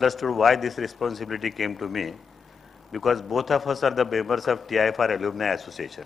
understood why this responsibility came to me because both of us are the members of TIFR Alumni Association.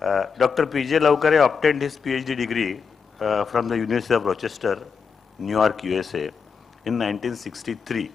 Uh, Dr. P.J. Lavakare obtained his PhD degree uh, from the University of Rochester, New York, USA in 1963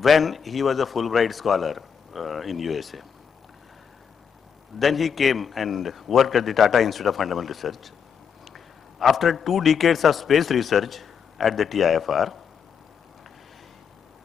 when he was a Fulbright scholar uh, in USA. Then he came and worked at the Tata Institute of Fundamental Research. After two decades of space research at the TIFR,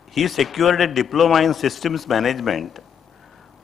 he secured a diploma in systems management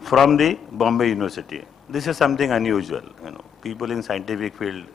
from the Bombay University. This is something unusual. You know, people in scientific field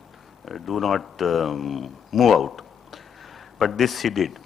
uh, do not um, move out, but this he did.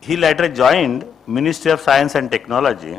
He later joined Ministry of Science and Technology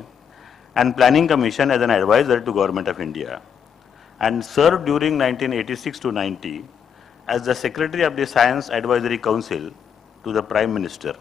and Planning Commission as an advisor to Government of India and served during 1986 to 90 as the Secretary of the Science Advisory Council to the Prime Minister.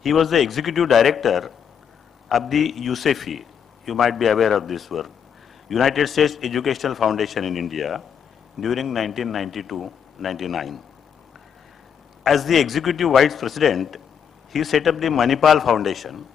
He was the Executive Director of the USEFI, you might be aware of this work, United States Educational Foundation in India during 1992-99. As the Executive Vice President, he set up the Manipal Foundation.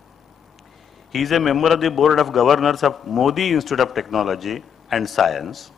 He is a member of the Board of Governors of Mody Institute of Technology and Science,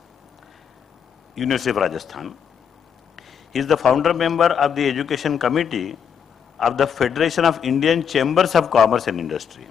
University of Rajasthan. He is the founder member of the Education Committee of the Federation of Indian Chambers of Commerce and Industry.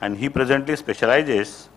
And he presently specializes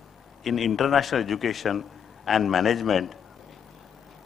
in international education and management.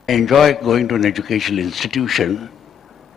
I enjoy going to an educational institution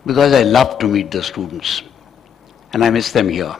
because I love to meet the students and I miss them here.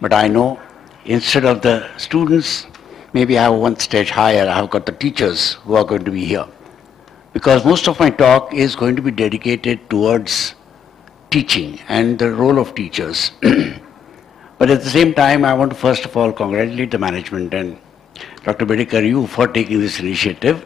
But I know instead of the students, maybe I have one stage higher, I have got the teachers who are going to be here. Because most of my talk is going to be dedicated towards teaching and the role of teachers. but at the same time, I want to first of all congratulate the management and Dr. Bedekar, you for taking this initiative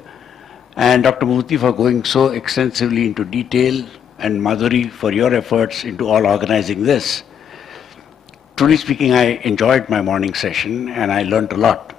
and Dr. Murthy for going so extensively into detail and Madhuri for your efforts into all organizing this. Truly speaking, I enjoyed my morning session and I learned a lot.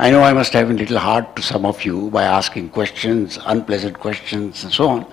I know I must have been a little hard to some of you by asking questions, unpleasant questions and so on.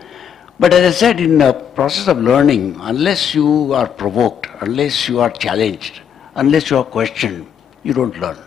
But as I said, in the process of learning, unless you are provoked, unless you are challenged, unless you are questioned, you don't learn.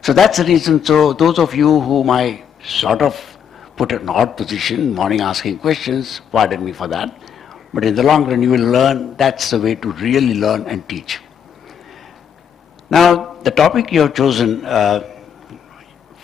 So that's the reason. So those of you whom I sort of put in an odd position, morning asking questions, pardon me for that. But in the long run, you will learn. That's the way to really learn and teach. Now, the topic you have chosen uh,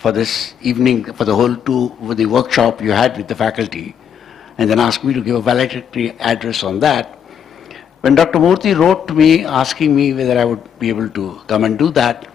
for this evening, for the whole two, for the workshop you had with the faculty, and then asked me to give a valedictory address on that. When Dr. Murthy wrote to me asking me whether I would be able to come and do that,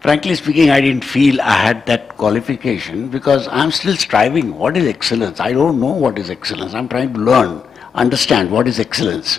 frankly speaking, I didn't feel I had that qualification because I'm still striving. What is excellence? I don't know what is excellence. I'm trying to learn, understand what is excellence.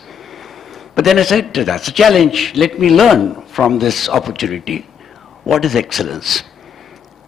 But then I said, that's a challenge. Let me learn from this opportunity what is excellence.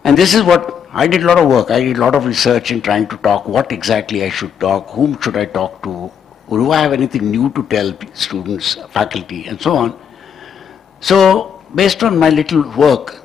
And this is what I did a lot of work. I did a lot of research in trying to talk what exactly I should talk, whom should I talk to, do I have anything new to tell students, faculty, and so on. So, based on my little work,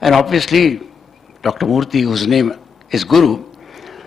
and obviously Dr. Murthy, whose name is Guru,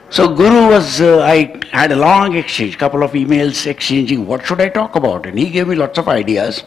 so Guru was, uh, I had a long exchange, couple of emails exchanging what should I talk about, and he gave me lots of ideas.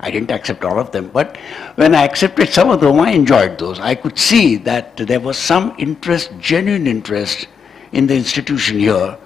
I didn't accept all of them, but when I accepted some of them, I enjoyed those. I could see that there was some interest, genuine interest in the institution here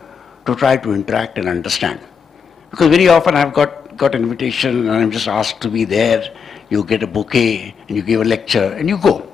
to try to interact and understand. Because very often I've got, got an invitation and I'm just asked to be there, you get a bouquet and you give a lecture and you go.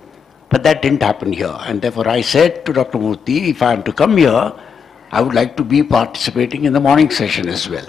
But that didn't happen here. And therefore I said to Dr. Murthy, if I am to come here, I would like to be participating in the morning session as well.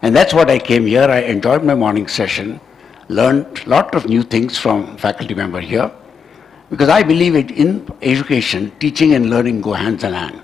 And that's what I came here. I enjoyed my morning session learned a lot of new things from faculty member here because I believe it in education, teaching and learning go hands in hand.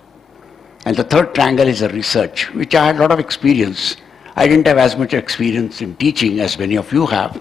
And the third triangle is a research, which I had a lot of experience. I didn't have as much experience in teaching as many of you have.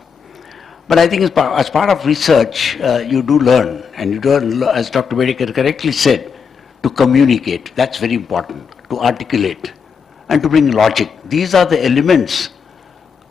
But I think as part, as part of research, uh, you do learn. And you do, as Dr. Bedekar correctly said, to communicate. That's very important. To articulate and to bring logic. These are the elements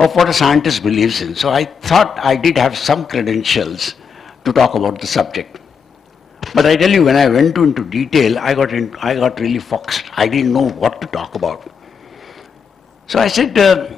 of what a scientist believes in. So I thought I did have some credentials to talk about the subject. But I tell you, when I went into detail, I got, in, I got really foxed. I didn't know what to talk about. So I said, uh,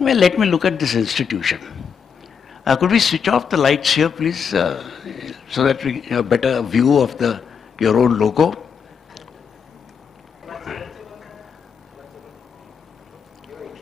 well, let me look at this institution. Uh, could we switch off the lights here, please, uh, so that we have a better view of the your own logo?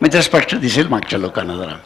With respect to this, Makchalo Kanadara.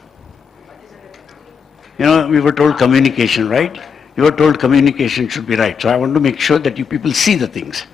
You know, we were told communication, right? You were told communication should be right. So I want to make sure that you people see the things.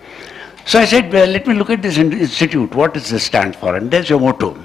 So I said, well, let me look at this in- institute. What does this stand for? And there's your motto.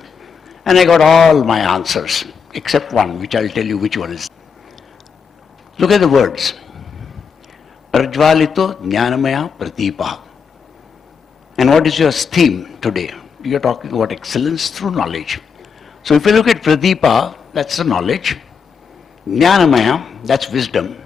And I got all my answers, except one, which I'll tell you which one is. Look at the words. Prajvalito Jnanamaya Pradipa. And what is your theme today? You're talking about excellence through knowledge. So if you look at Pradipa, that's the knowledge. Jnanamaya, that's wisdom.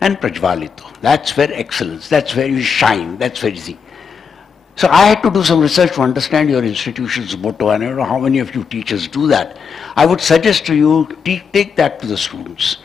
And Prajvalito, that's where excellence, that's where you shine, that's where you see. So I had to do some research to understand your institution's motto, and I don't know how many of you teachers do that. I would suggest to you, take that to the students.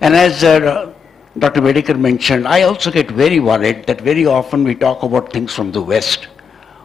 And as uh, Dr. Bedekar mentioned, I also get very worried that very often we talk about things from the West.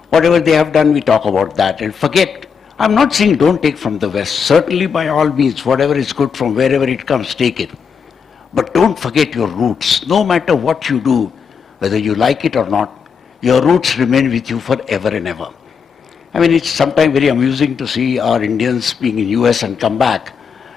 Whatever they have done, we talk about that and forget. I'm not saying don't take from the West. Certainly, by all means, whatever is good from wherever it comes, take it. But don't forget your roots. No matter what you do, whether you like it or not, your roots remain with you forever and ever. I mean, it's sometimes very amusing to see our Indians being in US and come back,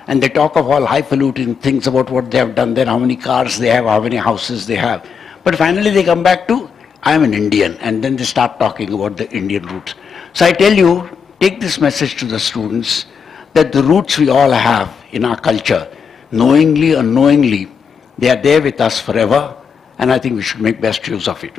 and they talk of all highfalutin things about what they have done there, how many cars they have, how many houses they have. But finally they come back to, I am an Indian, and then they start talking about the Indian roots. So I tell you, take this message to the students that the roots we all have in our culture, knowingly, unknowingly, they are there with us forever, and I think we should make best use of it.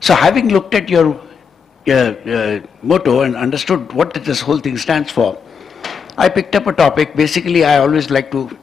So having looked at your uh, uh, motto and understood what this whole thing stands for, I picked up a topic. Basically, I always like to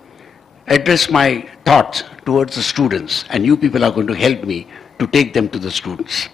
address my thoughts towards the students, and you people are going to help me to take them to the students.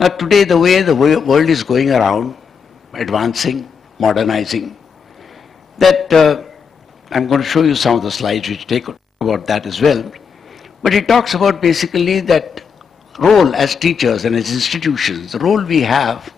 Now, today, the way the world is going around, advancing, modernizing, that uh, I'm going to show you some of the slides which take about that as well. But it talks about basically that role as teachers and as institutions, the role we have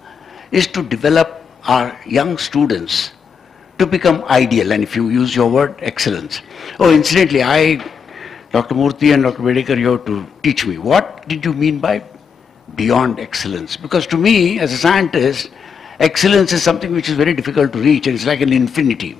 is to develop our young students to become ideal. And if you use your word, excellence. Oh, incidentally, I, Dr. Murthy and Dr. Bedekar, you have to teach me. What did you mean by beyond excellence? Because to me, as a scientist, excellence is something which is very difficult to reach and it's like an infinity.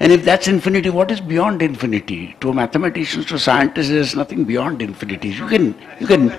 And if that's infinity, what is beyond infinity? To mathematicians, to scientists, there's nothing beyond infinity. You can, you can.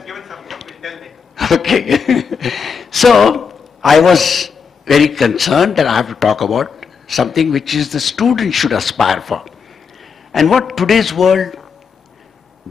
Okay. so I was very concerned that I have to talk about something which is the student should aspire for. And what today's world,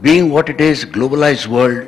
being what it is, globalized world,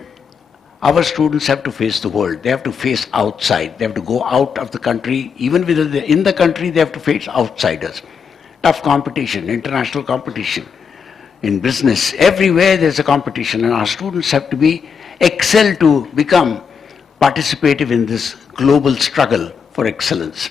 our students have to face the world. They have to face outside. They have to go out of the country. Even within the, in the country, they have to face outsiders. Tough competition, international competition. In business, everywhere there's a competition, and our students have to be excel to become participative in this global struggle for excellence.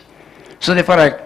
So therefore, I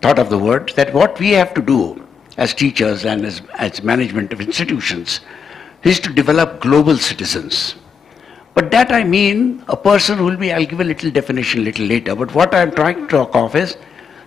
thought of the word that what we have to do as teachers and as, as management of institutions is to develop global citizens. But that I mean a person who will be, I'll give a little definition a little later, but what I'm trying to talk of is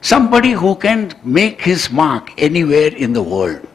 somebody who can make his mark anywhere in the world,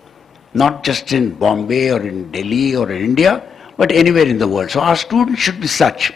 not just in Bombay or in Delhi or in India, but anywhere in the world. So our students should be such.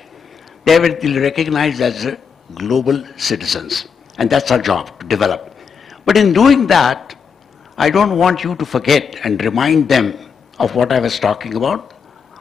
They will be recognized as global citizens. And that's our job, to develop. But in doing that, I don't want you to forget and remind them of what I was talking about,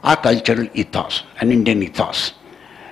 our cultural ethos, an Indian ethos.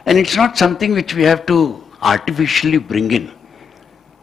And it's not something which we have to artificially bring in.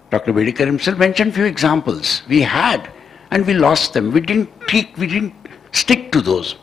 Dr. Bedekar himself mentioned few examples. We had, and we lost them. We didn't take, we didn't stick to those.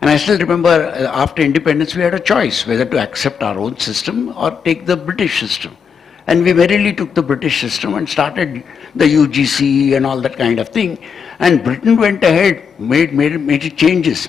And I still remember uh, after independence, we had a choice whether to accept our own system or take the British system. And we merrily took the British system and started the UGC and all that kind of thing. And Britain went ahead, made, made, made changes.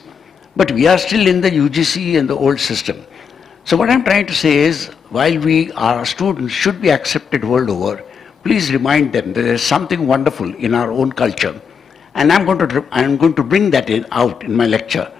But we are still in the UGC and the old system. So what I'm trying to say is, while we, our students should be accepted world over, please remind them that there is something wonderful in our own culture. And I'm going to, I'm going to bring that in, out in my lecture.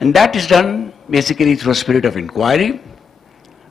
And that is done basically through a spirit of inquiry,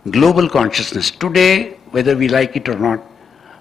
global consciousness. Today, whether we like it or not,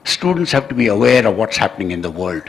students have to be aware of what's happening in the world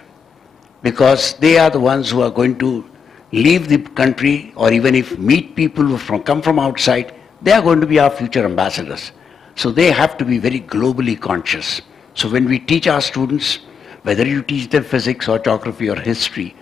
because they are the ones who are going to leave the country or even if meet people who from, come from outside, they are going to be our future ambassadors. So they have to be very globally conscious. So when we teach our students, whether you teach them physics or geography or history,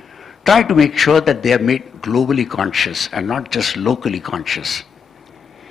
try to make sure that they are made globally conscious and not just locally conscious.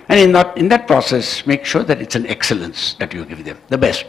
And in that, in that process, make sure that it's an excellence that you give them, the best.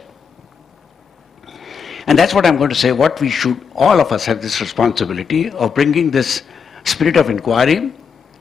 And that's what I'm going to say, what we should, all of us have this responsibility of bringing this spirit of inquiry,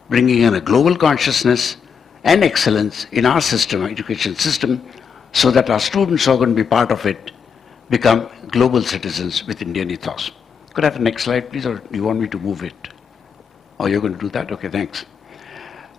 bringing in a global consciousness and excellence in our system, our education system, so that our students who are going to be part of it become global citizens with Indian ethos. Could I have the next slide, please, or do you want me to move it? Oh, you're going to do that? Okay, thanks.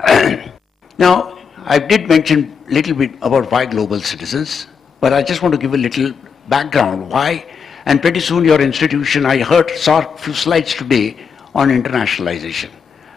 now, I did mention a little bit about why global citizens, but I just want to give a little background. Why? And pretty soon your institution, I heard, saw a few slides today on internationalization.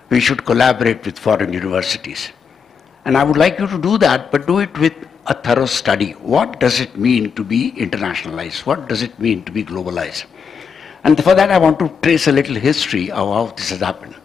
We should collaborate with foreign universities. And I would like you to do that, but do it with a thorough study. What does it mean to be internationalized? What does it mean to be globalized? And for that, I want to trace a little history of how this has happened.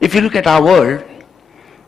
If you look at our world,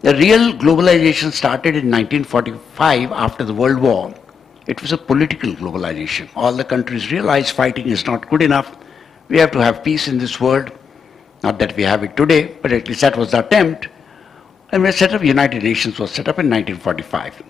the real globalization started in 1945 after the World War. It was a political globalization. All the countries realized fighting is not good enough. We have to have peace in this world. Not that we have it today, but at least that was the attempt. And we set up United Nations was set up in 1945.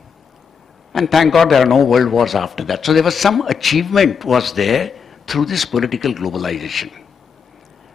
And thank God there are no world wars after that. So there was some achievement was there through this political globalization.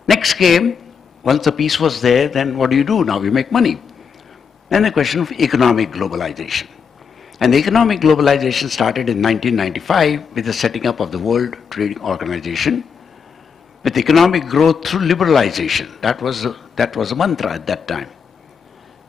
Next came, once the peace was there, then what do you do? Now you make money. Then the question of economic globalization. And economic globalization started in 1995 with the setting up of the World Trading Organization, with economic growth through liberalization. That was, that was a mantra at that time.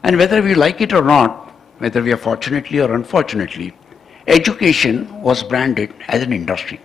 And whether we like it or not, whether we are fortunately or unfortunately, education was branded as an industry.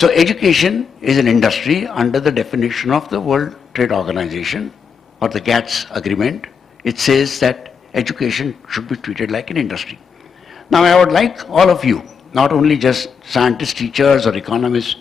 So education is an industry under the definition of the World Trade Organization or the GATS agreement. It says that education should be treated like an industry. Now I would like all of you, not only just scientists, teachers or economists,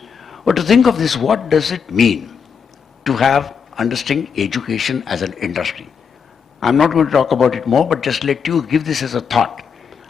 but to think of this, what does it mean to have understanding education as an industry? I'm not going to talk about it more, but just let you give this as a thought.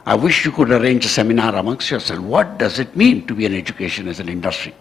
I wish you could arrange a seminar amongst yourself. What does it mean to be an education as an industry?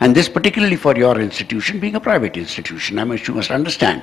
And this particularly for your institution being a private institution. I mean, you must understand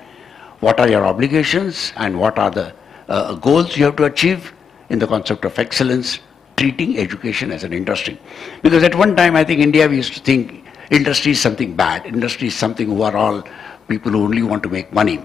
what are your obligations and what are the uh, goals you have to achieve in the concept of excellence, treating education as an industry. Because at one time, I think India, we used to think industry is something bad. Industry is something who are all people who only want to make money.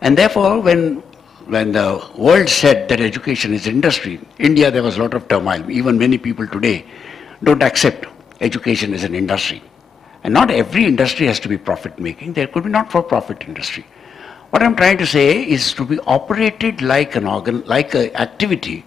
And therefore, when, when the world said that education is industry, India, there was a lot of turmoil. Even many people today don't accept education as an industry. And not every industry has to be profit making. There could be not for profit industry. What I'm trying to say is to be operated like an organ, like an activity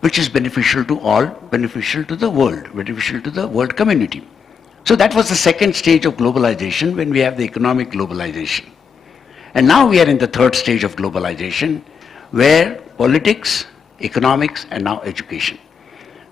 which is beneficial to all, beneficial to the world, beneficial to the world community. So that was the second stage of globalization when we have the economic globalization. And now we are in the third stage of globalization where politics, economics, and now education.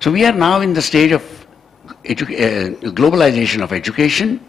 So we are now in the stage of uh, globalization of education.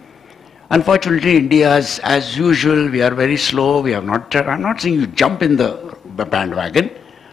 Unfortunately, India is, as usual, we are very slow. We have not, I'm not saying you jump in the bandwagon,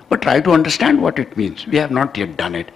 but try to understand what it means. We have not yet done it.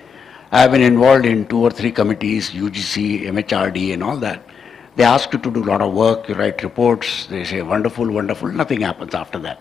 I have been involved in two or three committees, UGC, MHRD, and all that. They ask you to do a lot of work, you write reports, they say wonderful, wonderful, nothing happens after that.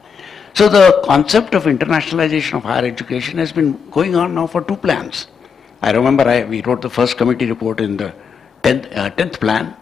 So the concept of internationalization of higher education has been going on now for two plans. I remember I, we wrote the first committee report in the 10th, uh, 10th plan,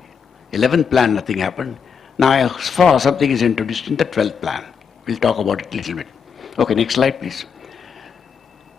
11th plan, nothing happened. Now I saw something is introduced in the 12th plan. We'll talk about it a little bit. Okay, next slide, please.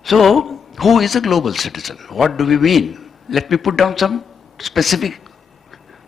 So, who is a global citizen? What do we mean? Let me put down some specific,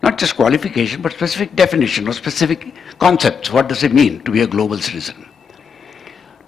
not just qualification, but specific definition or specific concepts. What does it mean to be a global citizen?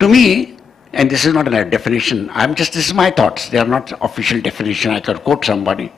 To me, and this is not a definition, I'm just, this is my thoughts. They are not official definition. I could quote somebody.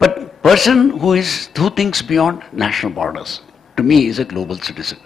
But person who is, who thinks beyond national borders, to me is a global citizen.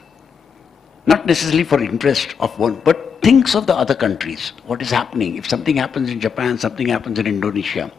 Not necessarily for interest of one, but thinks of the other countries. What is happening? If something happens in Japan, something happens in Indonesia,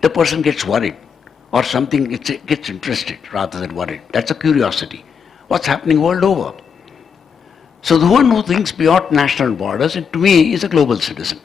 the person gets worried. or something, it gets interested rather than worried. That's a curiosity. What's happening world over? So the one who thinks beyond national borders, it, to me, is a global citizen.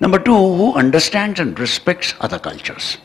Number two, who understands and respects other cultures.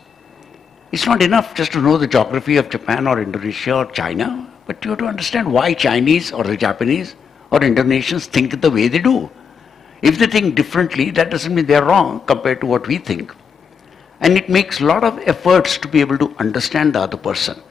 It's not enough just to know the geography of Japan or Indonesia or China, but you have to understand why Chinese or the Japanese or Indonesians think the way they do. If they think differently, that doesn't mean they're wrong compared to what we think. And it makes a lot of efforts to be able to understand the other person.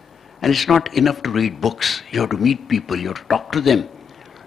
And it's not enough to read books. You have to meet people, you have to talk to them.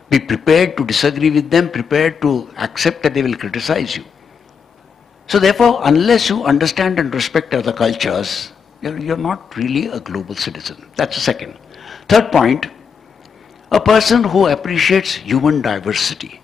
Be prepared to disagree with them, prepared to accept that they will criticize you. So therefore, unless you understand and respect other cultures, you're, you're not really a global citizen. That's the second. Third point, a person who appreciates human diversity.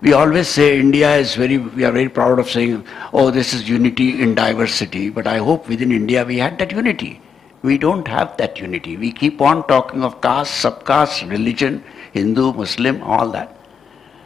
We always say India is very, we are very proud of saying, oh, this is unity in diversity, but I hope within India we had that unity. We don't have that unity. We keep on talking of caste, subcaste, religion, Hindu, Muslim, all that.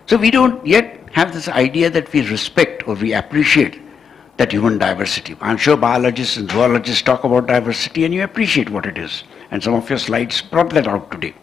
So we don't yet have this idea that we respect or we appreciate that human diversity. I'm sure biologists and zoologists talk about diversity and you appreciate what it is. And some of your slides brought that out today.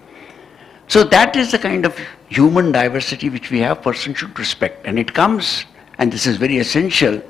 So that is the kind of human diversity which we have, person should respect. And it comes, and this is very essential,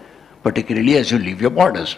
particularly as you leave your borders.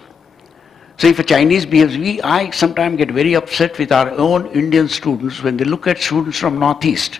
So if a Chinese behaves, we, I sometimes get very upset with our own Indian students when they look at students from Northeast.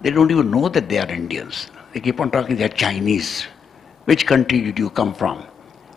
They don't even know that they are Indians. They keep on talking they are Chinese. Which country did you come from?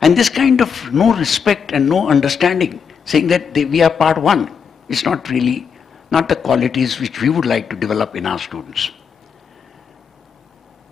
And this kind of no respect and no understanding, saying that they, we are part one, is not really, not the qualities which we would like to develop in our students.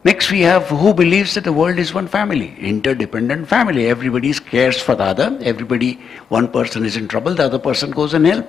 Next we have who believes that the world is one family, interdependent family. Everybody cares for the other. Everybody, one person is in trouble, the other person goes and help.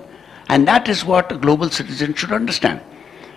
And that is what a global citizen should understand.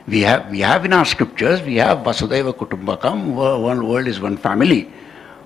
We have, we have in our scriptures, we have Vasudhaiva Kutumbakam, one world is one family.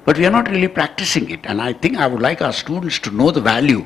But we are not really practicing it. And I think I would like our students to know the value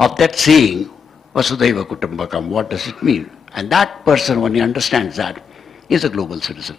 of that saying, Vasudhaiva Kutumbakam. What does it mean? And that person, when he understands that, is a global citizen.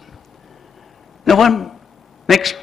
Now one, next,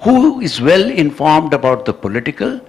who is well informed about the political,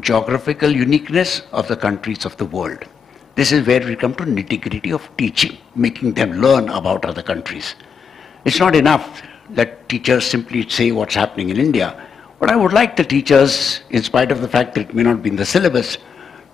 geographical uniqueness of the countries of the world? This is where we come to nitty-gritty of teaching, making them learn about other countries. It's not enough that teachers simply say what's happening in India, but I would like the teachers, in spite of the fact that it may not be in the syllabus,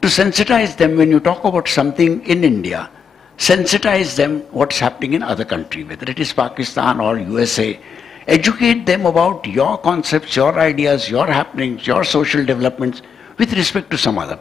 to sensitize them when you talk about something in India, sensitize them what's happening in other countries, whether it is Pakistan or USA, educate them about your concepts, your ideas, your happenings, your social developments with respect to some other.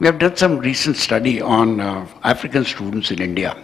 We have done some recent study on uh, African students in India.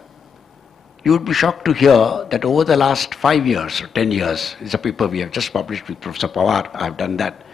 You would be shocked to hear that over the last five years or ten years, it's a paper we have just published with Professor Pawar, I've done that.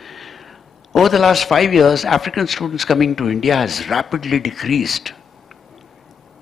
Over the last five years, African students coming to India has rapidly decreased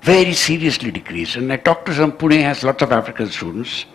very seriously decreased. And I talked to some, Pune has lots of African students.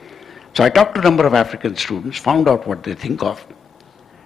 So I talked to a number of African students, found out what they think of.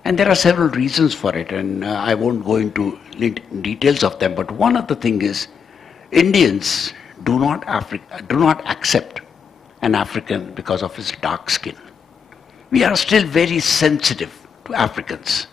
And there are several reasons for it, and uh, I won't go into details of them. But one of the things is Indians do not, Afri- do not accept an African because of his dark skin. We are still very sensitive to Africans.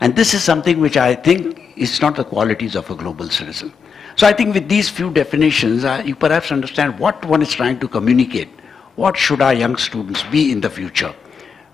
And this is something which I think is not the qualities of a global citizen. So I think with these few definitions, uh, you perhaps understand what one is trying to communicate. What should our young students be in the future?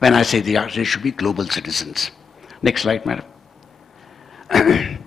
When I say they, are, they should be global citizens. Next slide, madam.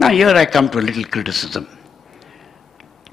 now here I come to a little criticism.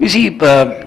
You see, uh,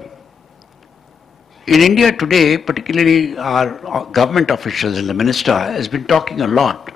in India today, particularly our government officials and the minister has been talking a lot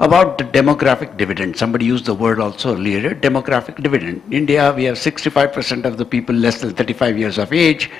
about the demographic dividend. Somebody used the word also earlier, demographic dividend. In India, we have 65% of the people less than 35 years of age,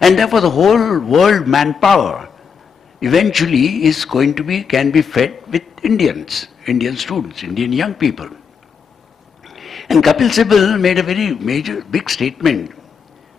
and therefore the whole world manpower eventually is going to be, can be fed with Indians, Indian students, Indian young people. And Kapil Sibal made a very major, big statement.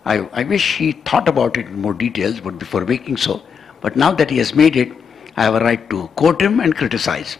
I, I wish he thought about it in more details, but before making so. But now that he has made it, I have a right to quote him and criticize.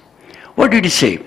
What did he say?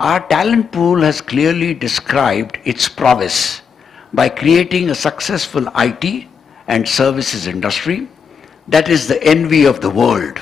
Our talent pool has clearly described its prowess by creating a successful IT and services industry that is the envy of the world.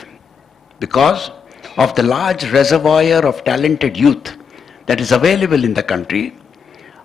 Because of the large reservoir of talented youth that is available in the country,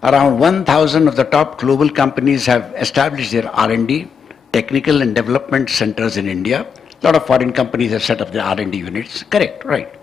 around 1,000 of the top global companies have established their R&D, technical and development centers in India. A lot of foreign companies have set up their R&D units. Correct, right.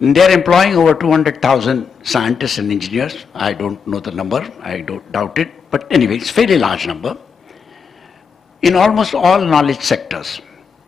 They are employing over 200,000 scientists and engineers. I don't know the number, I don't doubt it, but anyway, it's a fairly large number. In almost all knowledge sectors,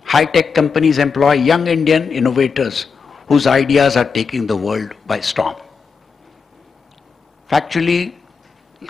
high-tech companies employ young Indian innovators whose ideas are taking the world by storm. Factually,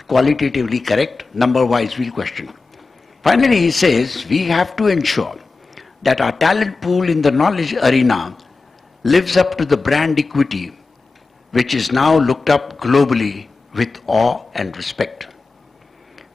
qualitatively correct, number-wise we'll question. Finally, he says, we have to ensure that our talent pool in the knowledge arena lives up to the brand equity which is now looked up globally with awe and respect.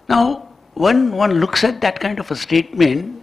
Now, when one looks at that kind of a statement,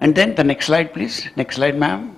and then the next slide, please. Next slide, ma'am.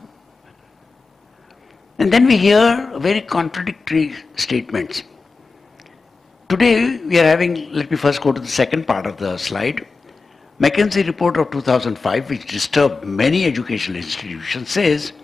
And then we hear very contradictory statements. Today, we are having, let me first go to the second part of the slide. McKinsey report of 2005, which disturbed many educational institutions, says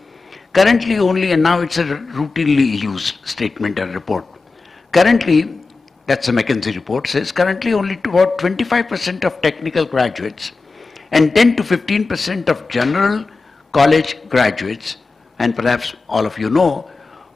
currently only, and now it's a routinely used statement and report. Currently, that's a McKinsey report, says currently only about 25% of technical graduates and 10 to 15% of general college graduates, and perhaps all of you know,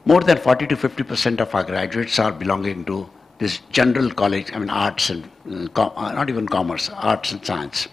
more than 40 to 50% of our graduates are belonging to this general college, I mean arts and, uh, uh not even commerce, arts and science.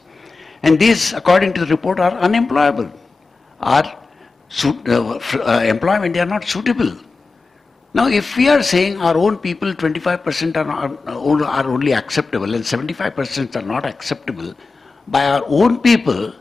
And these, according to the report, are unemployable, are uh, uh, employment, they are not suitable. Now, if we are saying our own people, 25% are, are, are only acceptable and 75% are not acceptable, by our own people,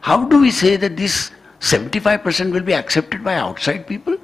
how do we say that this 75% will be accepted by outside people?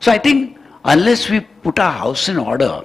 So I think unless we put our house in order,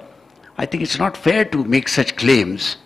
I think it's not fair to make such claims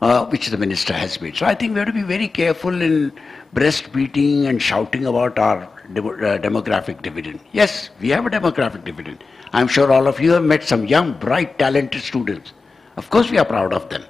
uh, which the minister has made. So I think we have to be very careful in breast beating and shouting about our de uh, demographic dividend. Yes, we have a demographic dividend. I'm sure all of you have met some young, bright, talented students. Of course we are proud of them.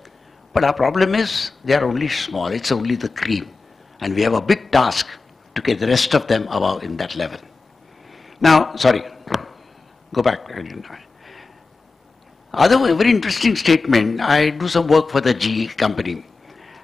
But our problem is they are only small, it's only the cream. And we have a big task to get the rest of them above in that level. Now, sorry, go back. Other very interesting statement, I do some work for the GE company.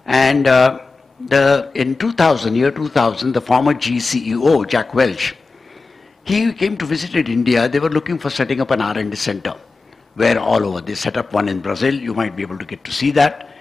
And uh, the, in 2000, year 2000, the former GE CEO, Jack Welch, he came to visit India. They were looking for setting up an R&D center where all over. They set up one in Brazil. You might be able to get to see that.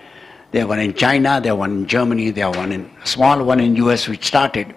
They have one in China, they have one in Germany, they have one in a small one in US which started.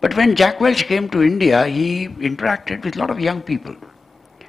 But when Jack Welch came to India, he interacted with a lot of young people.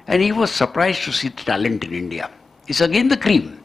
And he was surprised to see the talent in India. It's again the cream.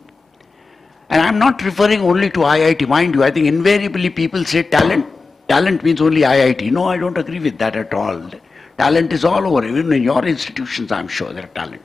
And I'm not referring only to IIT. Mind you, I think invariably people say talent. Talent means only IIT. No, I don't agree with that at all. Talent is all over. Even in your institutions, I'm sure there are talent.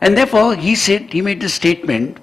And therefore, he said, he made the statement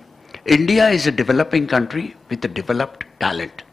India is a developing country with a developed talent.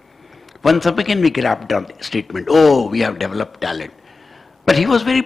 Once again we grabbed on the statement, oh, we have developed talent. But he was very,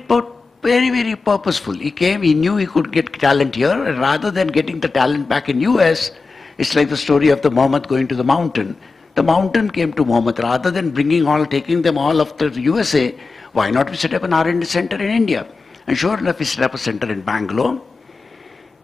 very, very purposeful. He came, he knew he could get talent here, and rather than getting the talent back in US, it's like the story of the Muhammad going to the mountain. The mountain came to Muhammad. Rather than bringing all, taking them all to the USA, why not we set up an R&D center in India? And sure enough, we set up a center in Bangalore.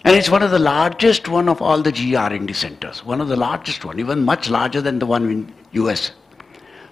And it's one of the largest one of all the GE R&D centers, one of the largest one, even much larger than the one in US.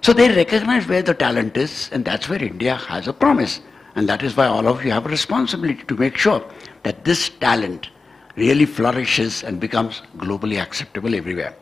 So they recognize where the talent is, and that's where India has a promise. And that is why all of you have a responsibility to make sure that this talent really flourishes and becomes globally acceptable everywhere.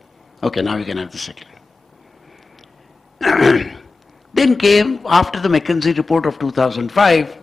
Okay, now we can have the second. then came, after the McKinsey report of 2005,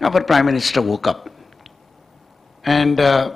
our Prime Minister woke up and uh,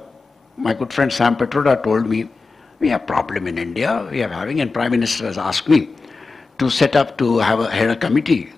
my good friend Sam Pitroda told me, we have a problem in India, we are having, and Prime Minister has asked me to set up, to have a, head a committee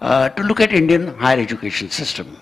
uh, to look at Indian higher education system.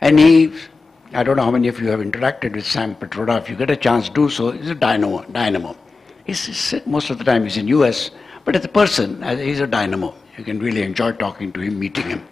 And he, I don't know how many of you have interacted with Sam Pitroda, if you get a chance, do so, he's a dynamo. dynamo. He's, he's, most of the time he's in US, but as a person, he's a dynamo. You can really enjoy talking to him, meeting him.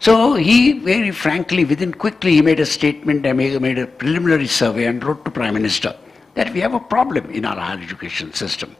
So he very frankly, within quickly, he made a statement, and made a preliminary survey and wrote to Prime Minister that we have a problem in our higher education system.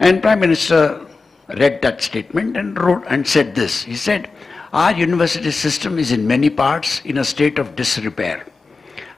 And Prime Minister read that statement and wrote and said this. He said, our university system is in many parts in a state of disrepair.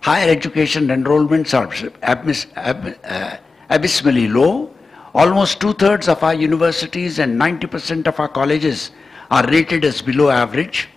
Higher education enrollments are abys- ab- uh, abysmally low. Almost two-thirds of our universities and 90% of our colleges are rated as below average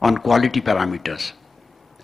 on quality parameters.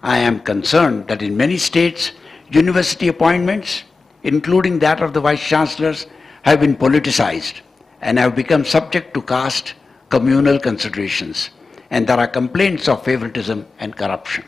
I am concerned that in many states, university appointments, including that of the vice chancellors, have been politicized and have become subject to caste communal considerations. And there are complaints of favoritism and corruption.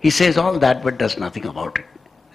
He says all that but does nothing about it.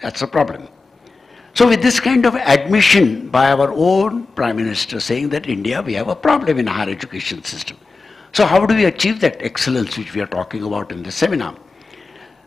That's the problem. So with this kind of admission by our own Prime Minister saying that India, we have a problem in higher education system. So how do we achieve that excellence which we are talking about in this seminar?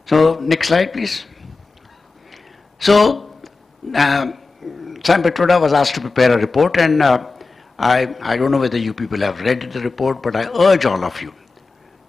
So next slide, please. So uh, Sam Pitroda was asked to prepare a report, and uh, I, I don't know whether you people have read the report, but I urge all of you.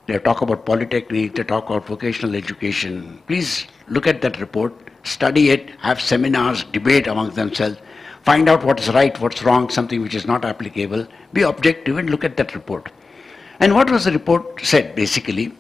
They talk about polytechnic, they talk about vocational education. Please look at that report, study it, have seminars, debate among themselves, find out what is right, what's wrong, something which is not applicable, be objective and look at that report. And what was the report said basically?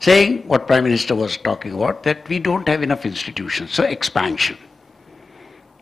Saying what Prime Minister was talking about, that we don't have enough institutions, so expansion.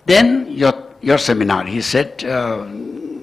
Then your, your seminar, he said, uh,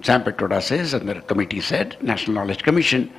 Sam Pitroda says, and the committee said, National Knowledge Commission,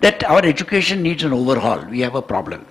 that our education needs an overhaul. We have a problem.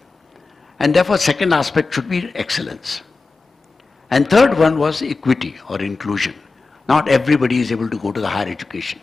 And therefore, second aspect should be excellence. And third one was equity or inclusion. Not everybody is able to go to the higher education.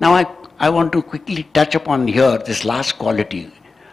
Now, I, I want to quickly touch upon here this last quality.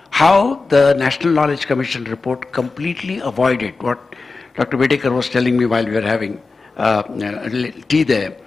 How the National Knowledge Commission report completely avoided what Dr. Whitaker was telling me while we were having Uh, uh, tea there,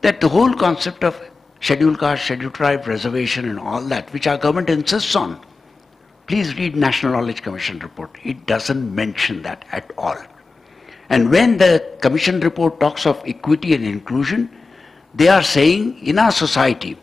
that the whole concept of scheduled caste, scheduled tribe, reservation and all that, which our government insists on, please read National Knowledge Commission report. It doesn't mention that at all. And when the commission report talks of equity and inclusion, they are saying in our society,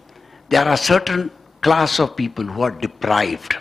there are certain class of people who are deprived.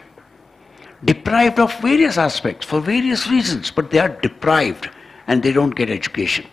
Deprived of various aspects for various reasons, but they are deprived and they don't get education.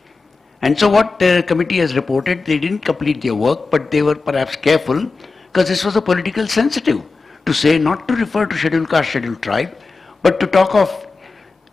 And so what the committee has reported, they didn't complete their work, but they were perhaps careful because this was a political sensitive to say not to refer to scheduled caste, scheduled tribe, but to talk of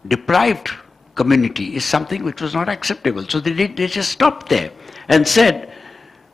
deprived community is something which was not acceptable. So they, did, they just stopped there and said,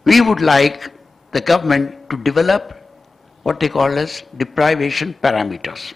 we would like the government to develop what they call as deprivation parameters.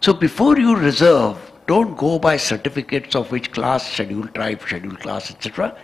So before you reserve, don't go by certificates of which class, scheduled tribe, scheduled class, etc.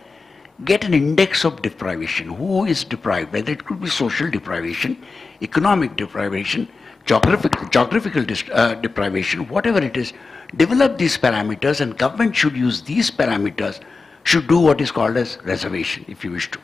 Get an index of deprivation. Who is deprived? Whether it could be social deprivation, economic deprivation, geographical, geographical uh, deprivation, whatever it is. Develop these parameters and government should use these parameters, should do what is called as reservation, if you wish to.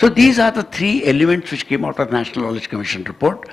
So these are the three elements which came out of National Knowledge Commission report.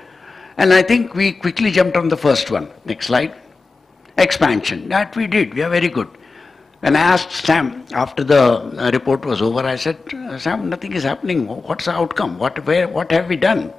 And I think we quickly jumped on the first one. Next slide. Expansion. That we did. We are very good. And I asked Sam after the uh, report was over, I said, Sam, nothing is happening. What's the outcome? What, where, what have we done?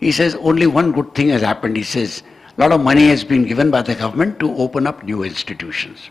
He says, only one good thing has happened. He says, a lot of money has been given by the government to open up new institutions.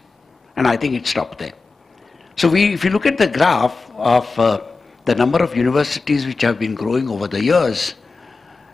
And I think it stopped there. So we, if you look at the graph of uh, the number of universities which have been growing over the years,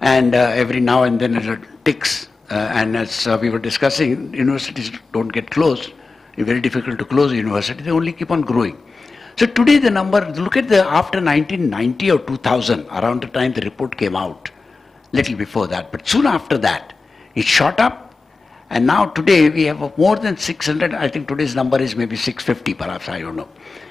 and uh, every now and then it ticks, uh, and as uh, we were discussing, universities don't get closed. It's very difficult to close a university. They only keep on growing. So today the number, look at the after 1990 or 2000, around the time the report came out, little before that, but soon after that, it shot up. And now today we have more than 600, I think today's number is maybe 650 perhaps, I don't know.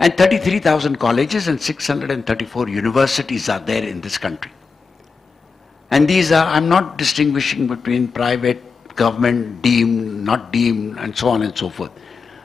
And 33,000 colleges and 634 universities are there in this country. And these are, I'm not distinguishing between private, government, deemed, not deemed, and so on and so forth.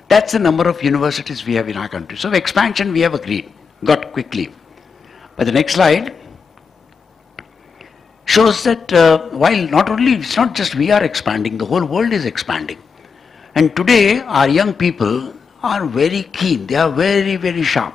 That's the number of universities we have in our country. So expansion we have agreed, got quickly. But the next slide shows that uh, while not only, it's not just we are expanding, the whole world is expanding. And today our young people are very keen, they are very, very sharp.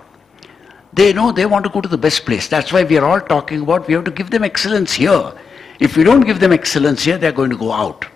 They know they want to go to the best place. That's why we are all talking about we have to give them excellence here. If we don't give them excellence here, they're going to go out.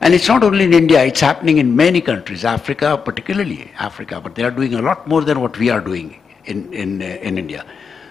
And it's not only in India, it's happening in many countries, Africa, particularly Africa, but they are doing a lot more than what we are doing in, in, uh, in India.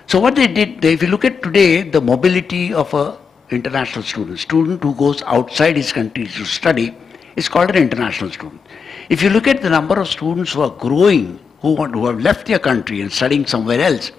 So what they did, they, if you look at today, the mobility of a international student. Student who goes outside his country to study is called an international student. If you look at the number of students who are growing, who, want, who have left their country and studying somewhere else,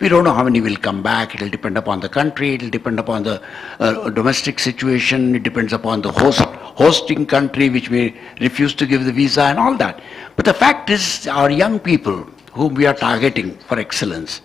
we don't know how many will come back. It will depend upon the country. It will depend upon the uh, domestic situation. It depends upon the host, hosting country, which may refuse to give the visa and all that. But the fact is, our young people whom we are targeting for excellence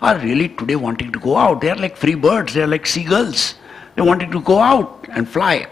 are really today wanting to go out. They are like free birds. They are like seagulls. They wanting to go out and fly.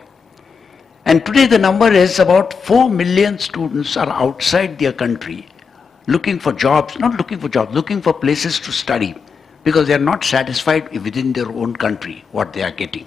And today the number is about 4 million students are outside their country looking for jobs, not looking for jobs, looking for places to study because they are not satisfied within their own country what they are getting.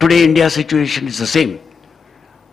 Today India's situation is the same.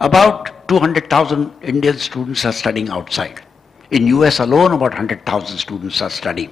About 200,000 Indian students are studying outside. In US alone about 100,000 students are studying.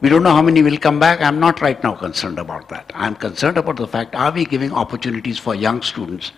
We don't know how many will come back. I'm not right now concerned about that. I'm concerned about the fact, are we giving opportunities for young students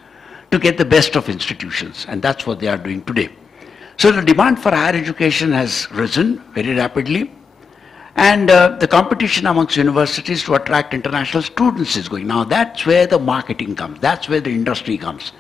to get the best of institutions? And that's what they are doing today. So the demand for higher education has risen very rapidly. And uh, the competition amongst universities to attract international students is going. Now that's where the marketing comes. That's where the industry comes.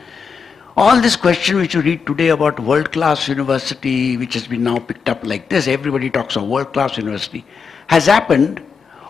All this question which you read today about world-class university, which has been now picked up like this, everybody talks of world-class university, has happened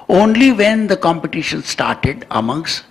only when the competition started amongst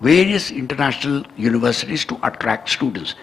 various international universities to attract students.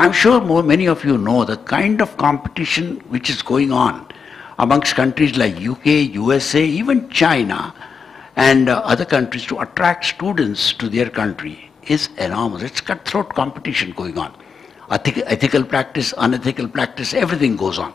I'm sure more, many of you know the kind of competition which is going on amongst countries like UK, USA, even China and uh, other countries to attract students to their country is enormous. It's cutthroat competition going on. Ethic, ethical practice, unethical practice, everything goes on.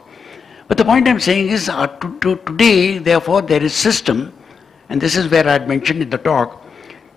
But the point I'm saying is uh, to, to, today, therefore, there is system, and this is where I had mentioned in the talk,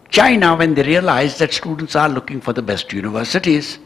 China, when they realized that students are looking for the best universities,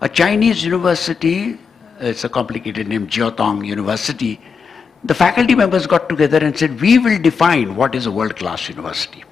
a Chinese university, uh, it's a complicated name, Jiaotong University, the faculty members got together and said, we will define what is a world-class university.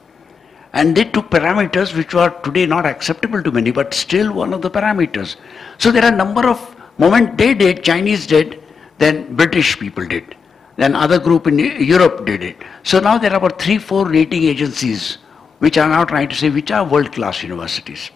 And they took parameters which were today not acceptable to many, but still one of the parameters. So there are a number of, moment they did, Chinese did, then British people did. Then other group in Europe did it. So now there are about three, four rating agencies which are now trying to say which are world-class universities.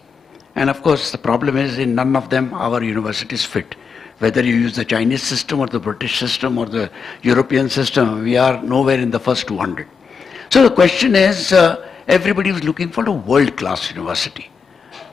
And of course, the problem is in none of them our universities fit. Whether you use the Chinese system or the British system or the European system, we are nowhere in the first 200. So the question is, uh, everybody is looking for a world-class university.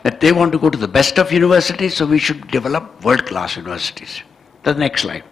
That they want to go to the best of universities, so we should develop world-class universities. The next slide.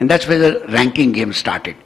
And that's where the ranking game started.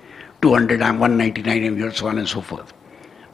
200, I'm 199, I'm so on and so forth.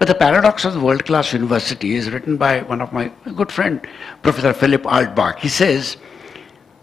But the paradox of the world-class university is written by one of my good friend, Professor Philip Altbach. He says,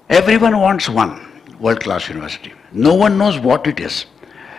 everyone wants one world-class university. No one knows what it is.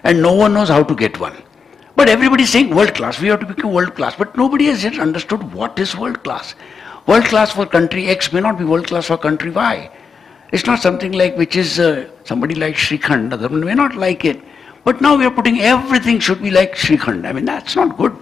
And no one knows how to get one. But everybody is saying world-class, we have to become world-class. But nobody has yet understood what is world-class. World-class for country X may not be world-class for country Y. It's not something like which is uh, somebody like Srikhand, other may not like it. But now we are putting everything should be like Srikhand. I mean, that's not good.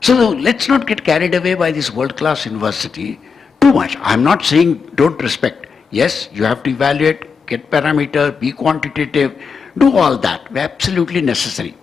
So let's not get carried away by this world-class university too much. I'm not saying don't respect. Yes, you have to evaluate, get parameter, be quantitative, do all that. Absolutely necessary.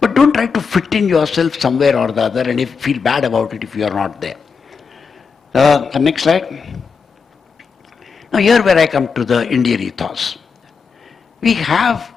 But don't try to fit in yourself somewhere or the other and if, feel bad about it if you are not there. Uh, the next slide. Now here where I come to the Indian ethos. We have,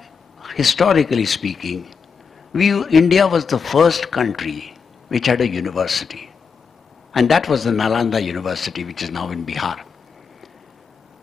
historically speaking, we, India was the first country which had a university. And that was the Nalanda University, which is now in Bihar.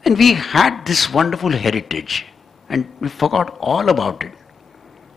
And we had this wonderful heritage, and we forgot all about it.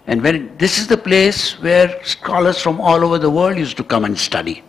And when this is the place where scholars from all over the world used to come and study.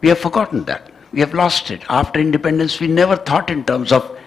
We have forgotten that. We have lost it. After independence, we never thought in terms of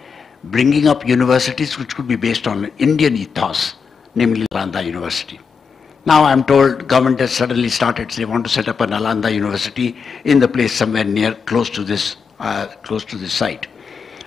bringing up universities which could be based on Indian ethos, namely Nalanda University. Now I'm told government has suddenly started, they want to set up a Nalanda University in the place somewhere near, close to this, uh, close to this site.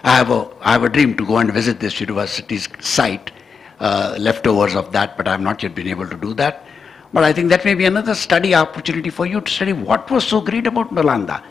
I have a, I have a dream to go and visit this university's site, uh, leftovers of that, but I have not yet been able to do that. But I think that may be another study opportunity for you to study what was so great about Nalanda.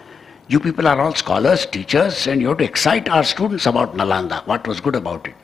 You people are all scholars, teachers, and you have to excite our students about Nalanda, what was good about it.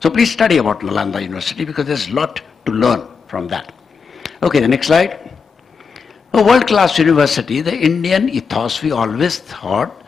So please study about Nalanda University because there's a lot to learn from that. Okay, the next slide. A world-class university, the Indian ethos, we always thought,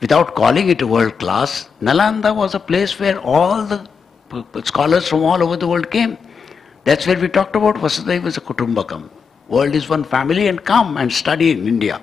without calling it a world-class, Nalanda was a place where all the scholars from all over the world came. That's where we talked about Vasudhaiva Kutumbakam. World is one family and come and study in India.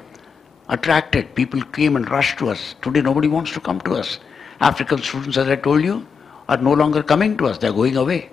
Attracted, people came and rushed to us. Today nobody wants to come to us. African students, as I told you, are no longer coming to us, they're going away.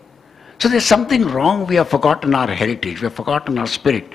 So there's something wrong. We have forgotten our heritage, we have forgotten our spirit.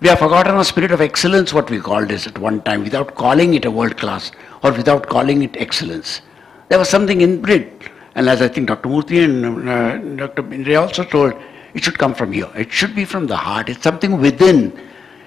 We have forgotten our spirit of excellence, what we called this at one time, without calling it a world class or without calling it excellence. There was something inbred. And as I think Dr. Murthy and uh, Dr. Bindre also told, it should come from here. It should be from the heart. It's something within.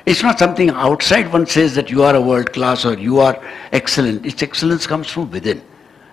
It's not something outside one says that you are a world class or you are excellent. Its excellence comes from within.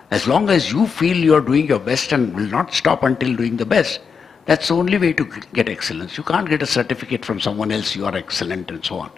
As long as you feel you are doing your best and will not stop until doing the best, that's the only way to get excellence. You can't get a certificate from someone else, you are excellent and so on.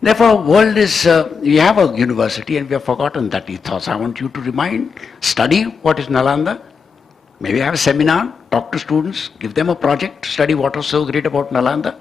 Therefore, world is, uh, we have a university and we have forgotten that ethos. I want you to remind, study what is Nalanda. Maybe have a seminar, talk to students, give them a project, study what was so great about Nalanda,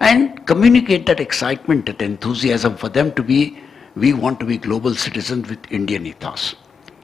and communicate that excitement, that enthusiasm for them to be, we want to be global citizens with Indian ethos.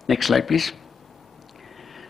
Next slide, please.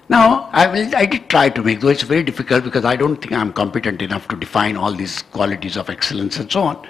Now, I, will, I did try to make, though it's very difficult because I don't think I'm competent enough to define all these qualities of excellence and so on.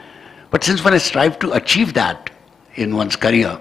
But since when I strive to achieve that in one's career,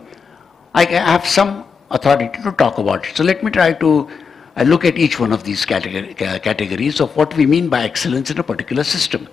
I have some authority to talk about it. So let me try to uh, look at each one of these category, categories of what we mean by excellence in a particular system.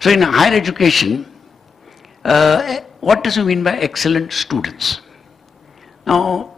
So in higher education, uh, what does it mean by excellent students? Now,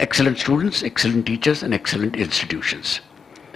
excellent students, excellent teachers, and excellent institutions.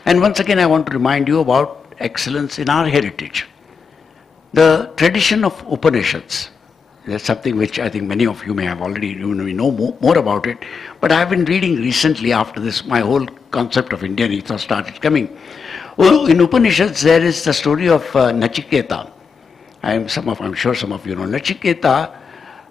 And once again, I want to remind you about excellence in our heritage. The tradition of Upanishads, that's something which I think many of you may have already you know, more, more, about it. But I've been reading recently after this, my whole concept of Indian ethos started coming. Well, in Upanishads, there is the story of uh, Nachiketa. I'm, some of, I'm sure some of you know. Nachiketa,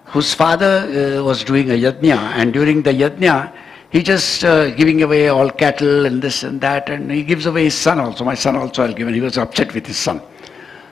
whose father uh, was doing a yajna, and during the yajna, he just uh, giving away all cattle and this and that, and he gives away his son also. My son also I'll give, and he was upset with his son.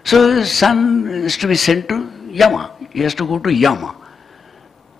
So his son is to be sent to Yama. He has to go to Yama.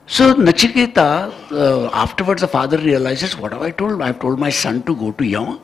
So Nachiketa, uh, afterwards the father realizes, what have I told? I have told my son to go to Yama.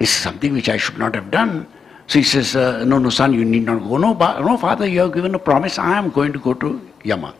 It's something which I should not have done. So he says, uh, no, no, son, you need not go. No, no, father, you have given a promise. I am going to go to Yama.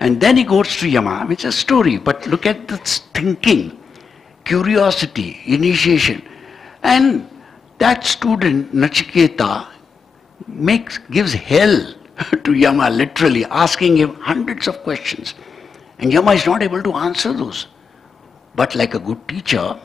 And then he goes to Yama, which is a story. But look at this thinking, curiosity, initiation. And that student, Nachiketa, makes, gives hell to Yama, literally, asking him hundreds of questions. And Yama is not able to answer those. But like a good teacher,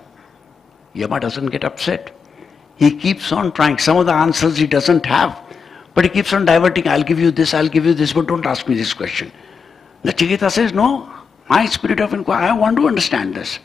Yama doesn't get upset. He keeps on trying. Some of the answers he doesn't have. But he keeps on diverting. I'll give you this, I'll give you this, but don't ask me this question. Nachiketa says, no, my spirit of inquiry, I want to understand this.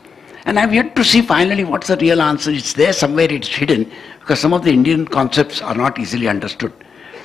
And I've yet to see finally what's the real answer. It's there somewhere, it's hidden, because some of the Indian concepts are not easily understood.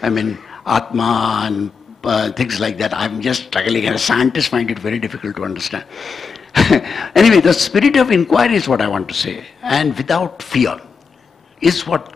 I mean, Atma and uh, things like that. I'm just struggling. As a scientist, find it very difficult to understand. anyway, the spirit of inquiry is what I want to say. And without fear is what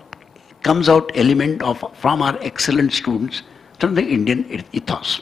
comes out element of from our excellent students from the Indian ethos.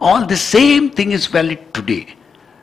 All the same thing is valid today.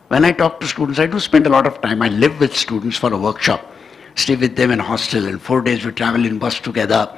When I talk to students, I do spend a lot of time. I live with students for a workshop, stay with them in hostel, and four days we travel in bus together.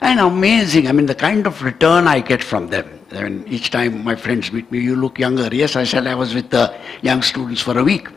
And amazing, I mean, the kind of return I get from them. I mean, each time my friends meet me, you look younger. Yes, I said I was with the young students for a week.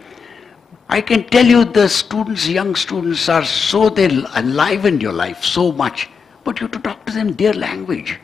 I can tell you the students, young students are so, they enliven your life so much. But you have to talk to them their language.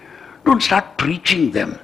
Don't start preaching them.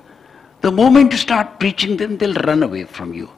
The moment you start preaching them, they'll run away from you.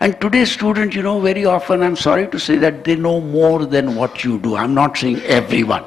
And today's students, you know, very often, I'm sorry to say that they know more than what you do. I'm not saying everyone.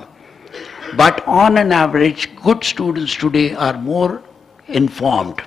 But on an average, good students today are more informed.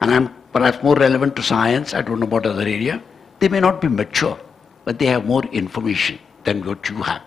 And I'm perhaps more relevant to science, I don't know about other area. They may not be mature, but they have more information than what you have.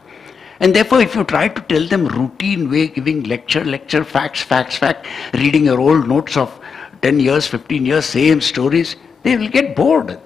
And therefore, if you try to tell them routine way, giving lecture, lecture, facts, facts, fact, reading your old notes of 10 years, 15 years, same stories, they will get bored.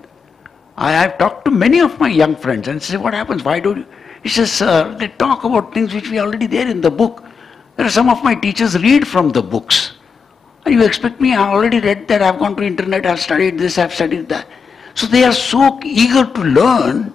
I have talked to many of my young friends and say, what happens? Why don't you? He says, sir, they talk about things which we already there in the book. There are some of my teachers read from the books. You expect me, I already read that, I've gone to internet, I've studied this, I've studied that. So they are so eager to learn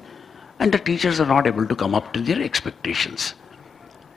and the teachers are not able to come up to their expectations.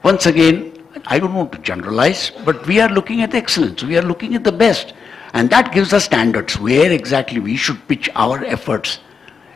Once again, I don't want to generalize, but we are looking at excellence. We are looking at the best. And that gives us standards where exactly we should pitch our efforts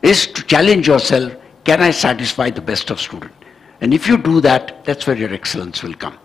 is to challenge yourself, can I satisfy the best of student? And if you do that, that's where your excellence will come.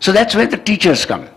So that's where the teachers come.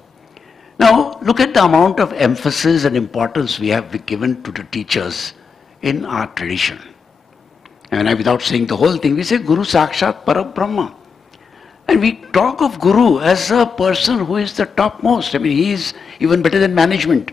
Now, look at the amount of emphasis and importance we have given to the teachers in our tradition. And without saying the whole thing, we say Guru Sakshat Parabrahma. And we talk of Guru as a person who is the topmost. I mean, he is even better than management.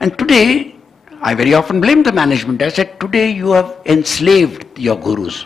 And today, I very often blame the management. I said, today you have enslaved your Gurus.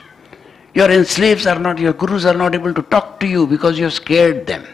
Your enslaves are not, your Gurus are not able to talk to you because you have scared them.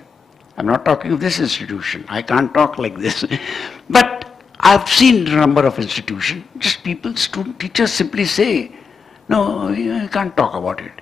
I'm not talking of this institution. I can't talk like this. but I've seen a number of institutions, just people, student, teachers simply say, no, you can't talk about it.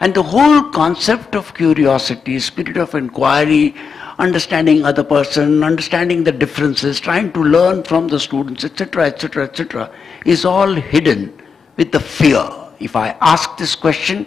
And the whole concept of curiosity, spirit of inquiry, understanding other person, understanding the differences, trying to learn from the students, etc., etc., etc., is all hidden with the fear. If I ask this question,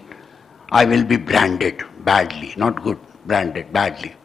I will be branded badly, not good, branded badly.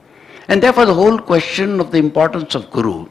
And therefore the whole question of the importance of Guru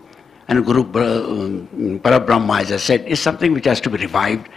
and Guru um, Parabrahma, as I said, is something which has to be revived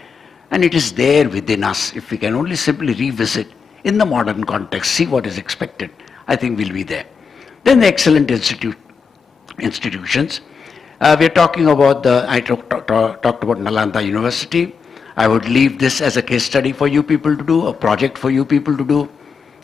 and it is there within us. If we can only simply revisit in the modern context, see what is expected, I think we'll be there. Then the excellent institute, institutions. Uh, we're talking about the, I talk, talk, talked about Nalanda University. I would leave this as a case study for you people to do, a project for you people to do.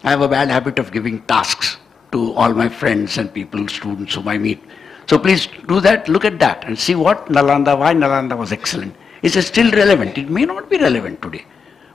I have a bad habit of giving tasks to all my friends and people, students whom I meet. So please do that, look at that and see what Nalanda, why Nalanda was excellent. Is it still relevant? It may not be relevant today.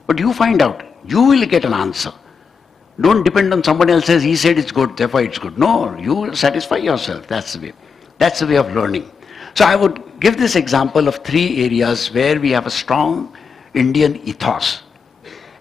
But you find out, you will get an answer. Don't depend on somebody else says, he said it's good, therefore it's good. No, you satisfy yourself. That's the way. That's the way of learning. So I would give this example of three areas where we have a strong Indian ethos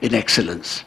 in excellence.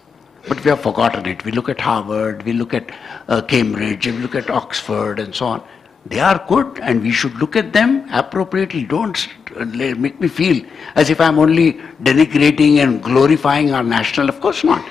But we have forgotten it. We look at Harvard, we look at uh, Cambridge, we look at Oxford and so on. They are good and we should look at them appropriately. Don't uh, make me feel as if I'm only denigrating and glorifying our national. Of course not.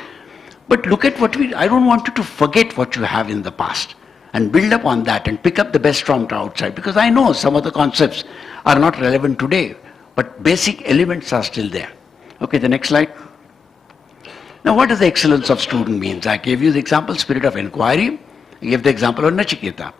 But look at what we, I don't want you to forget what you have in the past and build up on that and pick up the best from the outside because I know some of the concepts are not relevant today, but basic elements are still there. Okay, the next slide. Now, what does the excellence of student means? I gave you the example, spirit of inquiry. I gave the example of Nachiketa.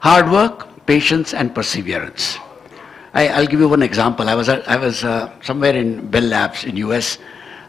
Hard work, patience, and perseverance. I, will give you one example. I was, I was uh, somewhere in Bell Labs in US.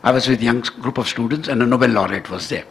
I was with a young group of students and a Nobel laureate was there.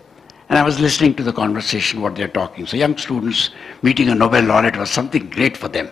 And I was listening to the conversation, what they're talking. So young students meeting a Nobel laureate was something great for them.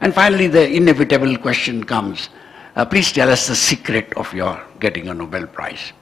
And finally, the inevitable question comes, uh, please tell us the secret of your getting a Nobel Prize.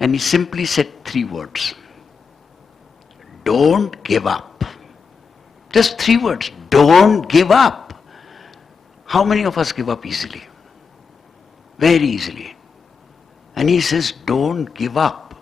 And he simply said three words. Don't give up. Just three words. Don't give up. How many of us give up easily? Very easily. And he says, don't give up.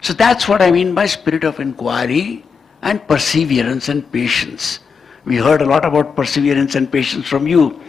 So that's what I mean by spirit of inquiry and perseverance and patience. We heard a lot about perseverance and patience from you.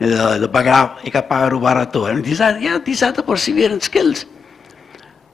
Uh, the Bhaga, Ekapagaru Bharato. And these are, yeah, these are the perseverance skills.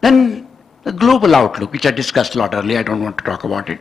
Then the global outlook, which I discussed a lot earlier, I don't want to talk about it.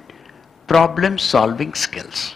Problem solving skills.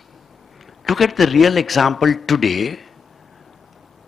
Look at the real example today.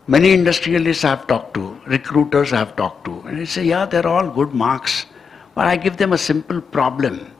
Many industrialists I've talked to, recruiters I've talked to, and they say, yeah, they're all good marks, but I give them a simple problem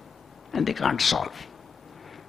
and they can't solve.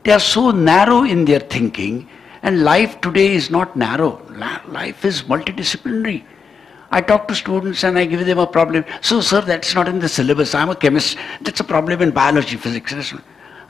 They are so narrow in their thinking, and life today is not narrow. Life is multidisciplinary. I talk to students and I give them a problem. So, sir, that's not in the syllabus. I'm a chemist. That's a problem in biology, physics.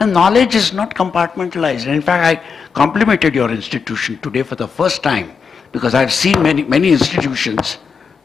And knowledge is not compartmentalized. In fact, I complimented your institution today for the first time because I've seen many, many institutions.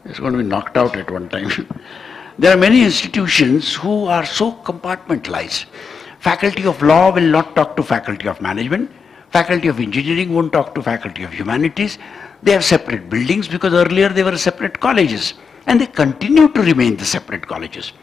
It's going to be knocked out at one time. there are many institutions who are so compartmentalized. Faculty of law will not talk to faculty of management. Faculty of engineering won't talk to faculty of humanities. They have separate buildings because earlier they were separate colleges and they continue to remain the separate colleges.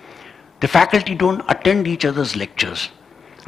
The faculty don't attend each other's lectures.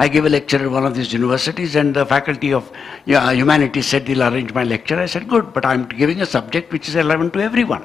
I gave a lecture at one of these universities and the faculty of yeah, humanities said they'll arrange my lecture. I said, good, but I'm giving a subject which is relevant to everyone.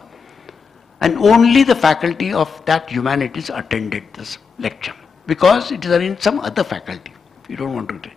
And only the faculty of that humanities attended this lecture because it is in some other faculty. You don't want to.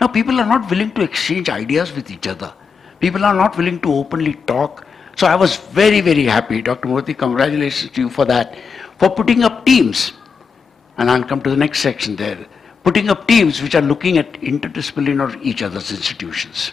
Now people are not willing to exchange ideas with each other. People are not willing to openly talk. So I was very, very happy. Dr. Murthy, congratulations to you for that, for putting up teams. And I'll come to the next section there. Putting up teams which are looking at interdisciplinary or each other's institutions.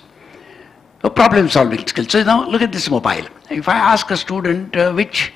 A problem solving skill. So now look at this mobile. If I ask a student uh, which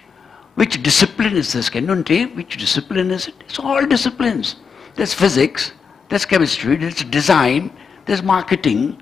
which discipline is this? Can you say which discipline is it? It's all disciplines. There's physics, there's chemistry, there's design, there's marketing,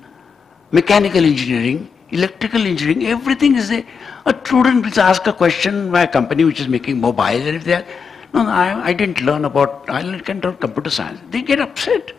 mechanical engineering, electrical engineering, everything is there. A student will ask a question by a company which is making mobile, and if they are, no, I, I didn't learn about, I can learn computer science. They get upset.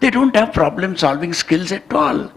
They don't have problem solving skills at all.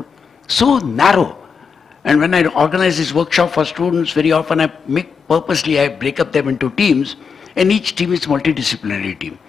So narrow. And when I organize this workshop for students, very often I make purposely, I break up them into teams, and each team is multidisciplinary team.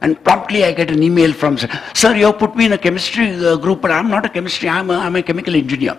And promptly I get an email from, sir, you have put me in a chemistry uh, group, but I'm not a chemistry, I'm a, I'm a chemical engineer.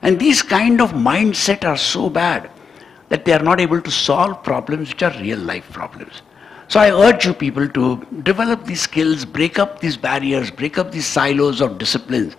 And these kind of mindset are so bad that they are not able to solve problems which are real life problems. So I urge you people to develop these skills, break up these barriers, break up these silos of disciplines,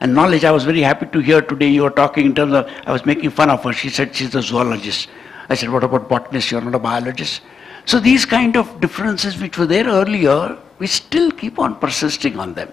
and knowledge. I was very happy to hear today you were talking in terms of, I was making fun of her. She said she's a zoologist. I said, what about botanist? You're not a biologist. So these kind of differences which were there earlier, we still keep on persisting on them.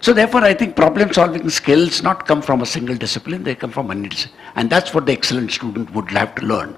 So therefore, I think problem solving skills not come from a single discipline, they come from many disciplines. And that's what the excellent student would have to learn.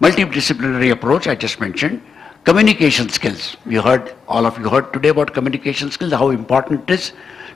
Multidisciplinary approach, I just mentioned. Communication skills. We heard, all of you heard today about communication skills, how important it is.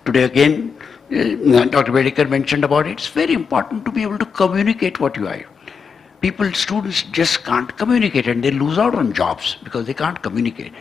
Today again, uh, Dr. Bedekar mentioned about it. It's very important to be able to communicate what you are. People, students just can't communicate and they lose out on jobs because they can't communicate.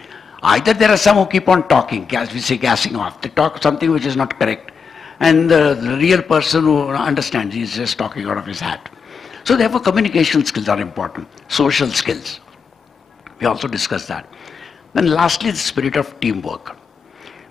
Either there are some who keep on talking, as we say gassing off. They talk something which is not correct. And the, the real person who understands, is just talking out of his hat. So therefore communication skills are important. Social skills. We also discussed that. Then lastly, the spirit of teamwork.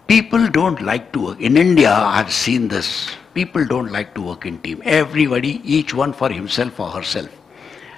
People don't like to work. In India, I've seen this. People don't like to work in team. Everybody, each one for himself or herself.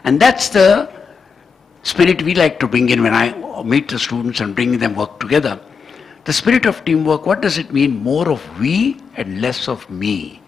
And that's the spirit we like to bring in when I meet the students and bring them work together. The spirit of teamwork, what does it mean? More of we and less of me.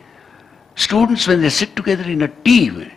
Students, when they sit together in a team,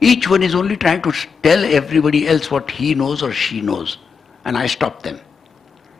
each one is only trying to tell everybody else what he knows or she knows. And I stop them.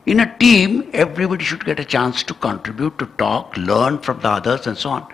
In a team, everybody should get a chance to contribute, to talk, learn from the others and so on.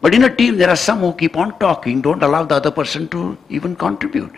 But in a team, there are some who keep on talking, don't allow the other person to even contribute.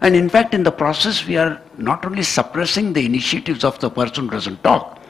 And in fact, in the process, we are not only suppressing the initiatives of the person who doesn't talk,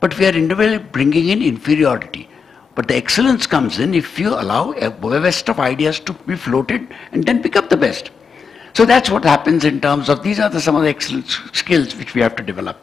but we are individually bringing in inferiority. But the excellence comes in if you allow a best of ideas to be floated and then pick up the best. So that's what happens in terms of these are the, some of the excellent skills which we have to develop.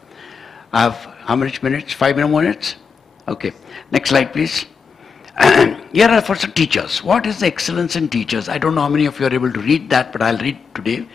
I have how many minutes? Five more minutes? Okay. Next slide, please. Here are for teachers. What is the excellence in teachers? I don't know how many of you are able to read that, but I'll read today.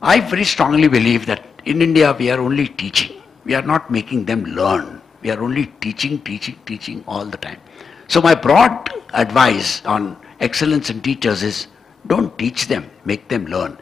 I very strongly believe that in India we are only teaching. We are not making them learn. We are only teaching, teaching, teaching all the time. So my broad advice on excellence in teachers is don't teach them, make them learn.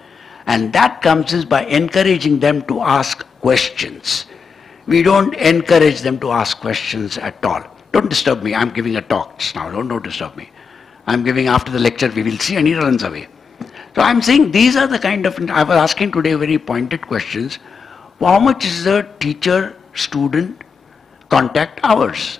And that comes is by encouraging them to ask questions we don't encourage them to ask questions at all. Don't disturb me. I'm giving a talk now. Don't, don't disturb me. I'm giving after the lecture, we will see, and he runs away. So I'm saying these are the kind of, I was asking today very pointed questions. How much is the teacher-student contact hours?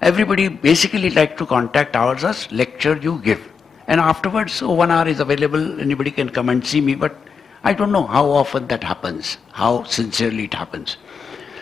Everybody basically like to contact hours as lecture you give. And afterwards, so one hour is available, anybody can come and see me, but I don't know how often that happens, how sincerely it happens.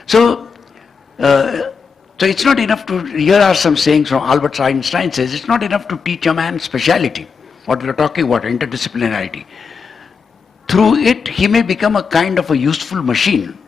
So, uh, so it's not enough to, here are some sayings from Albert Einstein says, it's not enough to teach a man speciality, what we are talking about, interdisciplinarity. Through it, he may become a kind of a useful machine,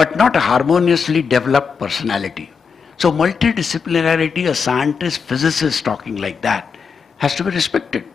but not a harmoniously developed personality. So multidisciplinarity, a scientist, physicist talking like that, has to be respected.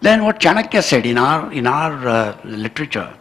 Then what Chanakya said in our, in our uh, literature,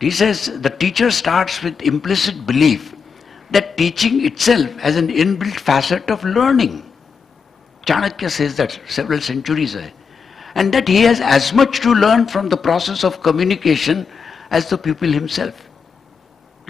he says the teacher starts with implicit belief that teaching itself has an inbuilt facet of learning. Chanakya says that several centuries ago. And that he has as much to learn from the process of communication as the pupil himself.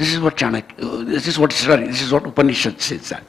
This is what Chanakya, this is what, sorry, this is what Upanishad says that.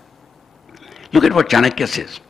Look at what Chanakya says.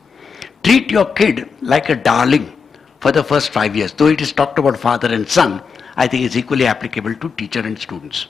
Treat your kid like a darling for the first five years. Though it is talked about father and son, I think it's equally applicable to teacher and students.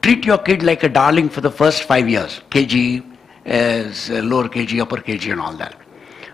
Treat your kid like a darling for the first five years, KG, as uh, lower KG, upper KG and all that.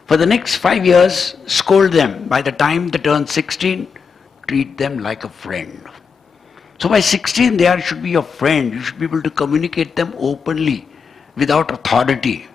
For the next five years, scold them. By the time they turn 16, treat them like a friend. So by 16, they are, should be your friend. You should be able to communicate them openly, without authority.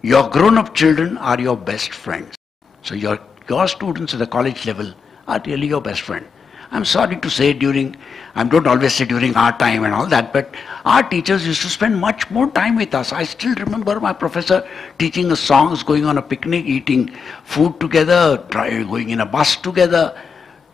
Your grown-up children are your best friends. So your, your students at the college level are really your best friend. I'm sorry to say during, I don't always say during our time and all that, but our teachers used to spend much more time with us. I still remember my professor teaching us songs, going on a picnic, eating food together, going in a bus together,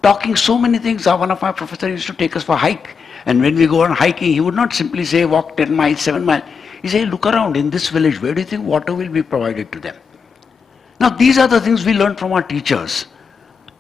talking so many things. One of my professors used to take us for a hike. And when we go on hiking, he would not simply say walk 10 miles, 7 miles. He say, look around in this village, where do you think water will be provided to them? Now these are the things we learned from our teachers.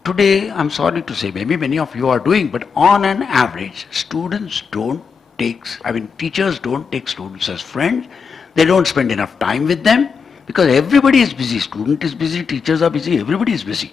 Today, I'm sorry to say, maybe many of you are doing, but on an average, students don't take, I mean, teachers don't take students as friends. They don't spend enough time with them because everybody is busy. Student is busy, teachers are busy, everybody is busy.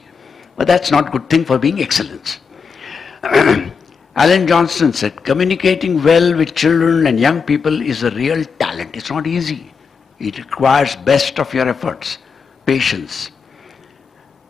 But that's not good thing for being excellence. Alan Johnston said, communicating well with children and young people is a real talent. It's not easy. It requires best of your efforts, patience,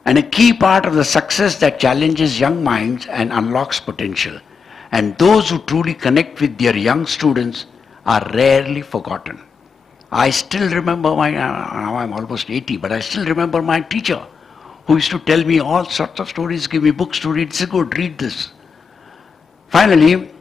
and a key part of the success that challenges young minds and unlocks potential. And those who truly connect with their young students are rarely forgotten. I still remember my, uh, now I'm almost 80, but I still remember my teacher who used to tell me all sorts of stories, give me books to read. Say, good, read this. Finally,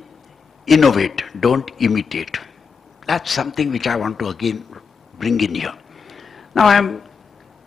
innovate, don't imitate. That's something which I want to again bring in here. Now I'm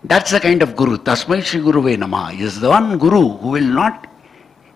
that's the kind of guru. Tasmai Shri Guruve Nama is the one guru who will not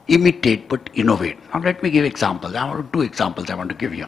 imitate but innovate. Now let me give examples. I want two examples I want to give you.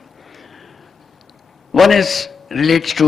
One is relates to,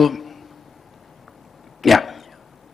yeah,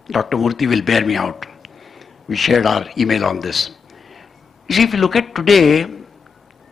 Dr. Murthy will bear me out. We shared our email on this. You see, if you look at today,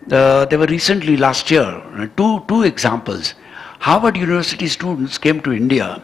the, there were recently last year uh, two, two examples. Harvard University students came to India,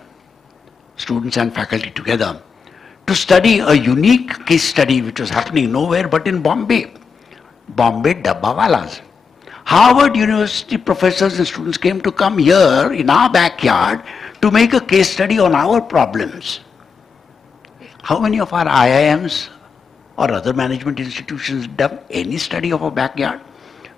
students and faculty together, to study a unique case study which was happening nowhere but in Bombay. Bombay Dabbawalas. Harvard University professors and students came to come here in our backyard to make a case study on our problems. How many of our IIMs or other management institutions done any study of our backyard?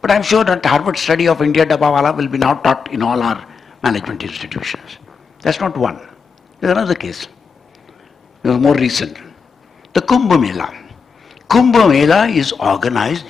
But I'm sure that Harvard study of India Dabbawala will be now taught in all our management institutions. That's not one. There's another case. It was more recent. The Kumbh Mela. Kumbh Mela is organized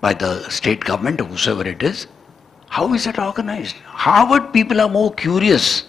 by the state government or whoever it is. How is it organized? Harvard people are more curious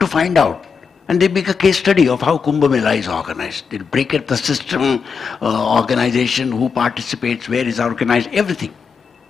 to find out. And they make a case study of how Kumbh Mela is organized. They break up the system, uh, organization, who participates, where is organized, everything.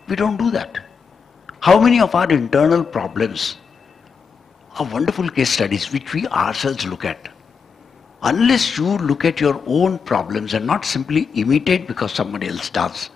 We don't do that. How many of our internal problems are wonderful case studies which we ourselves look at? unless you look at your own problems and not simply imitate because somebody else does,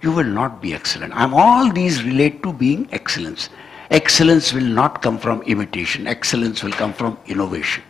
you will not be excellent. And all these relate to being excellence. Excellence will not come from imitation. Excellence will come from innovation.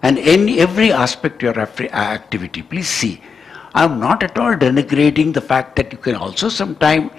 And in every aspect of your uh, activity, please see, I'm not at all denigrating the fact that you can also sometimes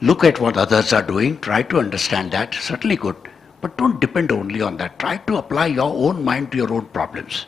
look at what others are doing, try to understand that, certainly good. But don't depend only on that. Try to apply your own mind to your own problems.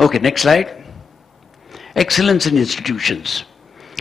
Okay, next slide. Excellence in institutions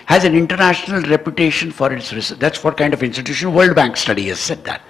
has an international reputation for its research. That's what kind of institution World Bank study has said that.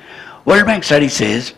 World Bank study says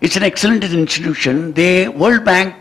it's an excellent institution. The World Bank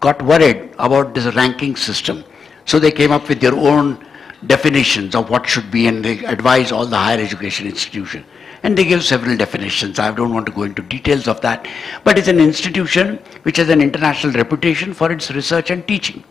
got worried about this ranking system. So they came up with their own definitions of what should be and they advise all the higher education institutions. And they give several definitions. I don't want to go into details of that. But it's an institution which has an international reputation for its research and teaching,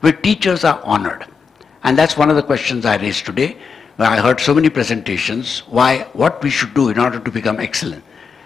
where teachers are honored. And that's one of the questions I raised today. I heard so many presentations, why, what we should do in order to become excellent.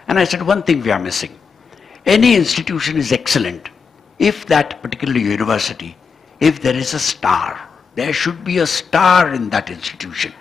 And I said, one thing we are missing. any institution is excellent if that particular university, if there is a star, there should be a star in that institution.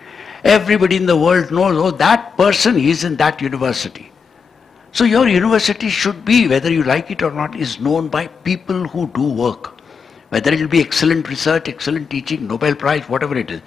Everybody in the world knows, oh, that person is in that university. So your university should be, whether you like it or not, is known by people who do work. Whether it will be excellent research, excellent teaching, Nobel Prize, whatever it is.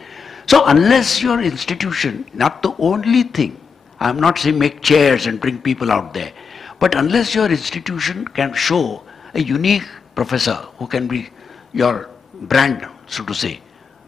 So unless your institution, not the only thing, I'm not saying make chairs and bring people out there, but unless your institution can show a unique professor who can be your brand, so to say,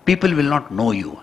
people will not know you.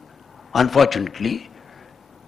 Unfortunately,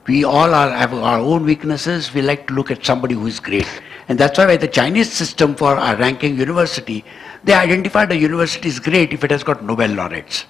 we all are, have our own weaknesses. We like to look at somebody who is great. And that's why the Chinese system for ranking university, they identified a university is great if it has got Nobel laureates.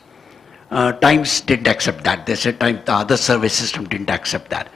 Uh, Times didn't accept that. They said time, the other survey system didn't accept that.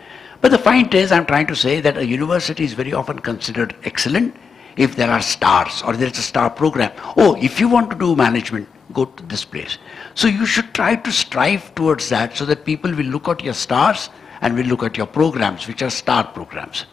But the point is, I'm trying to say that a university is very often considered excellent if there are stars or there's a star program. Oh, if you want to do management, go to this place. So you should try to strive towards that so that people will look at your stars and will look at your programs, which are star programs.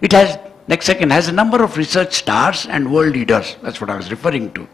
It has, next second, has a number of research stars and world leaders. That's what I was referring to.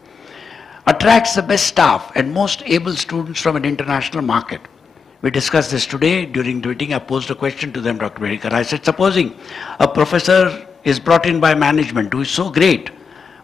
Attracts the best staff and most able students from an international market. We discussed this today during the meeting. I posed a question to them, Dr. Bedekar. I said, supposing a professor is brought in by management who is so great,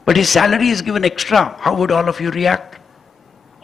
but his salary is given extra, how would all of you react?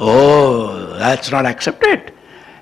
Oh, that's not accepted.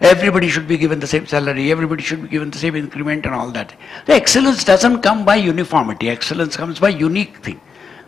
Everybody should be given the same salary, everybody should be given the same increment and all that. The excellence doesn't come by uniformity, excellence comes by unique thing.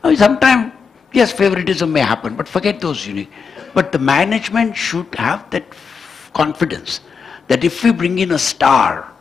Now, sometimes, yes, favoritism may happen, but forget those unique. But the management should have that confidence that if we bring in a star,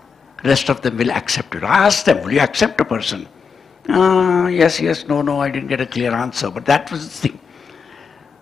rest of them will accept it. I asked them, will you accept a person? Uh, yes, yes, no, no, I didn't get a clear answer, but that was the thing.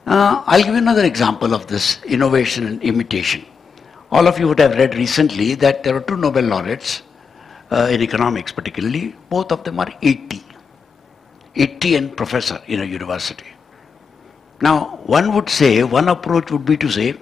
Uh, I'll give you another example of this innovation and imitation. All of you would have read recently that there are two Nobel laureates uh, in economics particularly, both of them are 80. 80 and professor in a university. Now, one would say, one approach would be to say,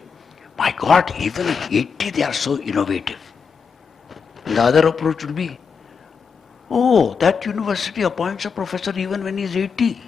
my God, even at 80 they are so innovative. And the other approach would be, oh, that university appoints a professor even when he's 80.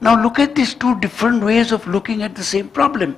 Now look at these two different ways of looking at the same problem.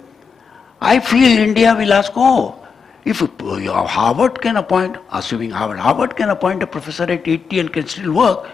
I feel India will ask, oh, if uh, Harvard can appoint, assuming Harvard, Harvard can appoint a professor at 80 and can still work,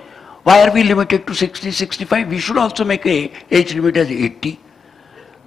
why are we limited to 60, 65? We should also make a age limit as 80.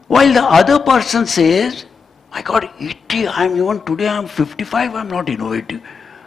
While the other person says, my God, 80, I'm even today I'm 55, I'm not innovative.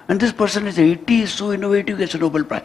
And this person is 80, is so innovative, gets a Nobel Prize.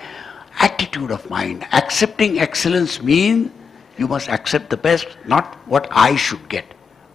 Attitude of mind. Accepting excellence means you must accept the best, not what I should get,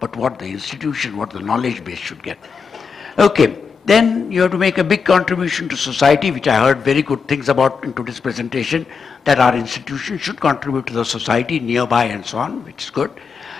but what the institution, what the knowledge base should get. Okay, then you have to make a big contribution to society, which I heard very good things about in today's presentation, that our institution should contribute to the society nearby and so on, which is good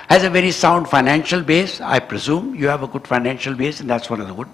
has a very sound financial base. I presume you have a good financial base and that's one of the good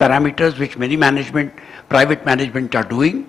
parameters which many management, private management are doing.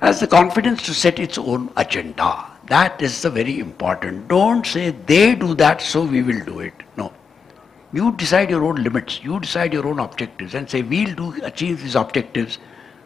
Has the confidence to set its own agenda. That is the very important. Don't say they do that so we will do it. No. You decide your own limits. You decide your own objectives and say we'll do achieve these objectives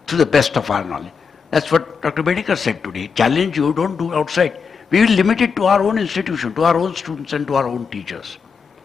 to the best of our knowledge. That's what Dr. Bedekar said today. Challenge you, don't do outside. We will limit it to our own institution, to our own students and to our own teachers.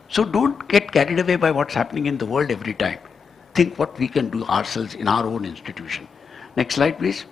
So don't get carried away by what's happening in the world every time. Think what we can do ourselves in our own institution. Next slide, please.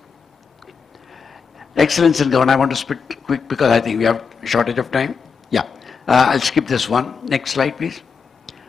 Excellence in government. I want to speak quick because I think we have shortage of time. Yeah, uh, I'll skip this one. Next slide, please.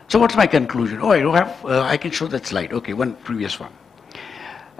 So what's my conclusion? Oh, I don't have, uh, I can show that slide. Okay, one previous one.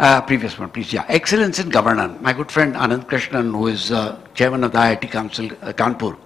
Uh, previous one, please. Yeah. Excellence in governance. My good friend Anand Krishnan, who is uh, chairman of the IIT Council, uh, Kanpur,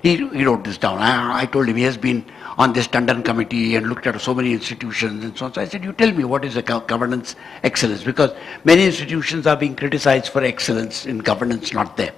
he, he wrote this down. I, I told him he has been on this Tandon committee and looked at so many institutions and so on. So I said, you tell me what is the governance excellence? Because many institutions are being criticized for excellence in governance not there.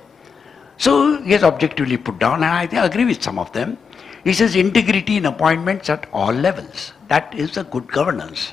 So he has objectively put down, and I agree with some of them. He says integrity in appointments at all levels. That is a good governance.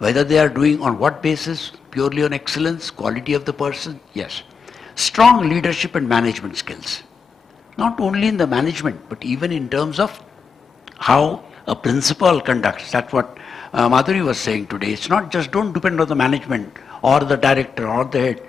Whether they are doing on what basis? Purely on excellence, quality of the person? Yes. Strong leadership and management skills. Not only in the management, but even in terms of how a principal conducts. That's what uh, Madhuri was saying today. It's not just don't depend on the management or the director or the head.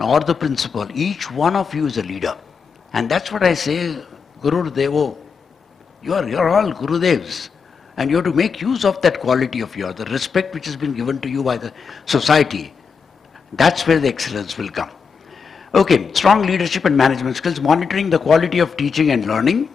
or the principal, each one of you is a leader. And that's what I say, Guru Devo. You are, you are all Gurudevs. And you have to make use of that quality of yours, the respect which has been given to you by the society. That's where the excellence will come. Okay, strong leadership and management skills, monitoring the quality of teaching and learning.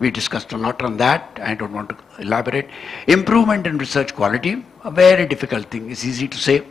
We discussed a lot on that. I don't want to elaborate. Improvement in research quality, a very difficult thing. It's easy to say,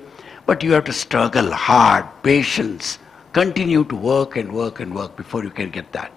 but you have to struggle hard, patience, continue to work and work and work before you can get that.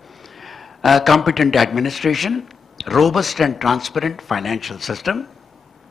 Uh, competent administration, robust and transparent financial system,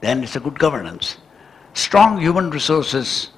then it's a good governance. Strong human resources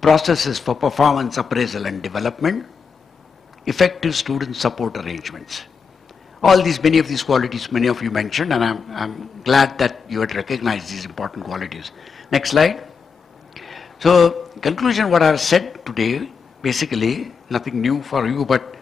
processes for performance appraisal and development, effective student support arrangements. All these, many of these qualities, many of you mentioned, and I'm, I'm glad that you had recognized these important qualities. Next slide. So, conclusion, what I've said today, basically, nothing new for you, but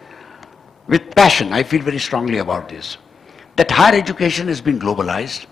with passion, I feel very strongly about this. That higher education has been globalized.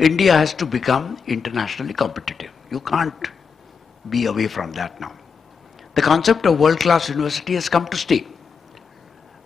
India has to become internationally competitive. You can't be away from that now. The concept of world-class university has come to stay.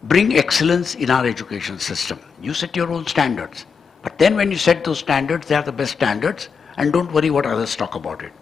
Bring excellence in our education system. You set your own standards. But then when you set those standards, they are the best standards and don't worry what others talk about it.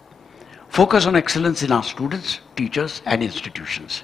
Focus on excellence in our students, teachers and institutions.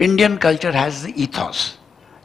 Indian culture has the ethos.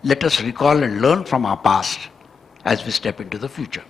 Let us recall and learn from our past as we step into the future.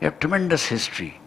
We have tremendous history.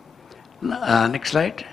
Uh, next slide.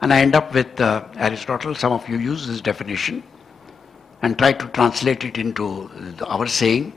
And I end up with uh, Aristotle. Some of you use this definition and try to translate it into our saying.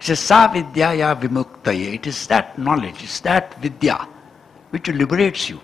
It says, Sa vidyaya vimuktaye. It is that knowledge, it's that vidya which liberates you.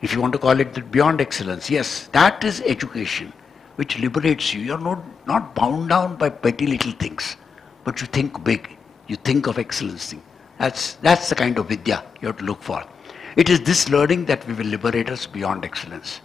If you want to call it beyond excellence, yes, that is education which liberates you. You're not, not bound down by petty little things, but you think big. You think of excellence. That's, that's the kind of vidya you have to look for. It is this learning that we will liberate us beyond excellence.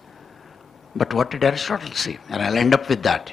But what did Aristotle say? And I'll end up with that.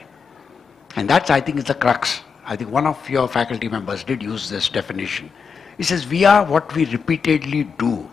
And that's, I think, is the crux. I think one of your faculty members did use this definition. He says, we are what we repeatedly do.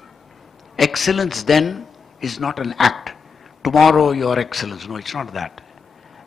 Excellence then is not an act. Tomorrow your excellence. No, it's not that.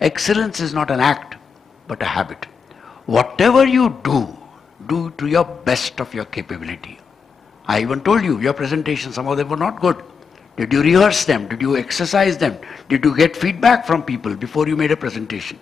Excellence is not an act, but a habit. Whatever you do, do to your best of your capability. I even told you, your presentation, some of them were not good. Did you rehearse them? Did you exercise them? Did you get feedback from people before you made a presentation?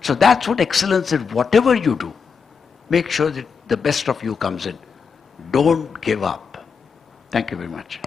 So that's what excellence is. Whatever you do, make sure that the best of you comes in. Don't give up. Thank you very much.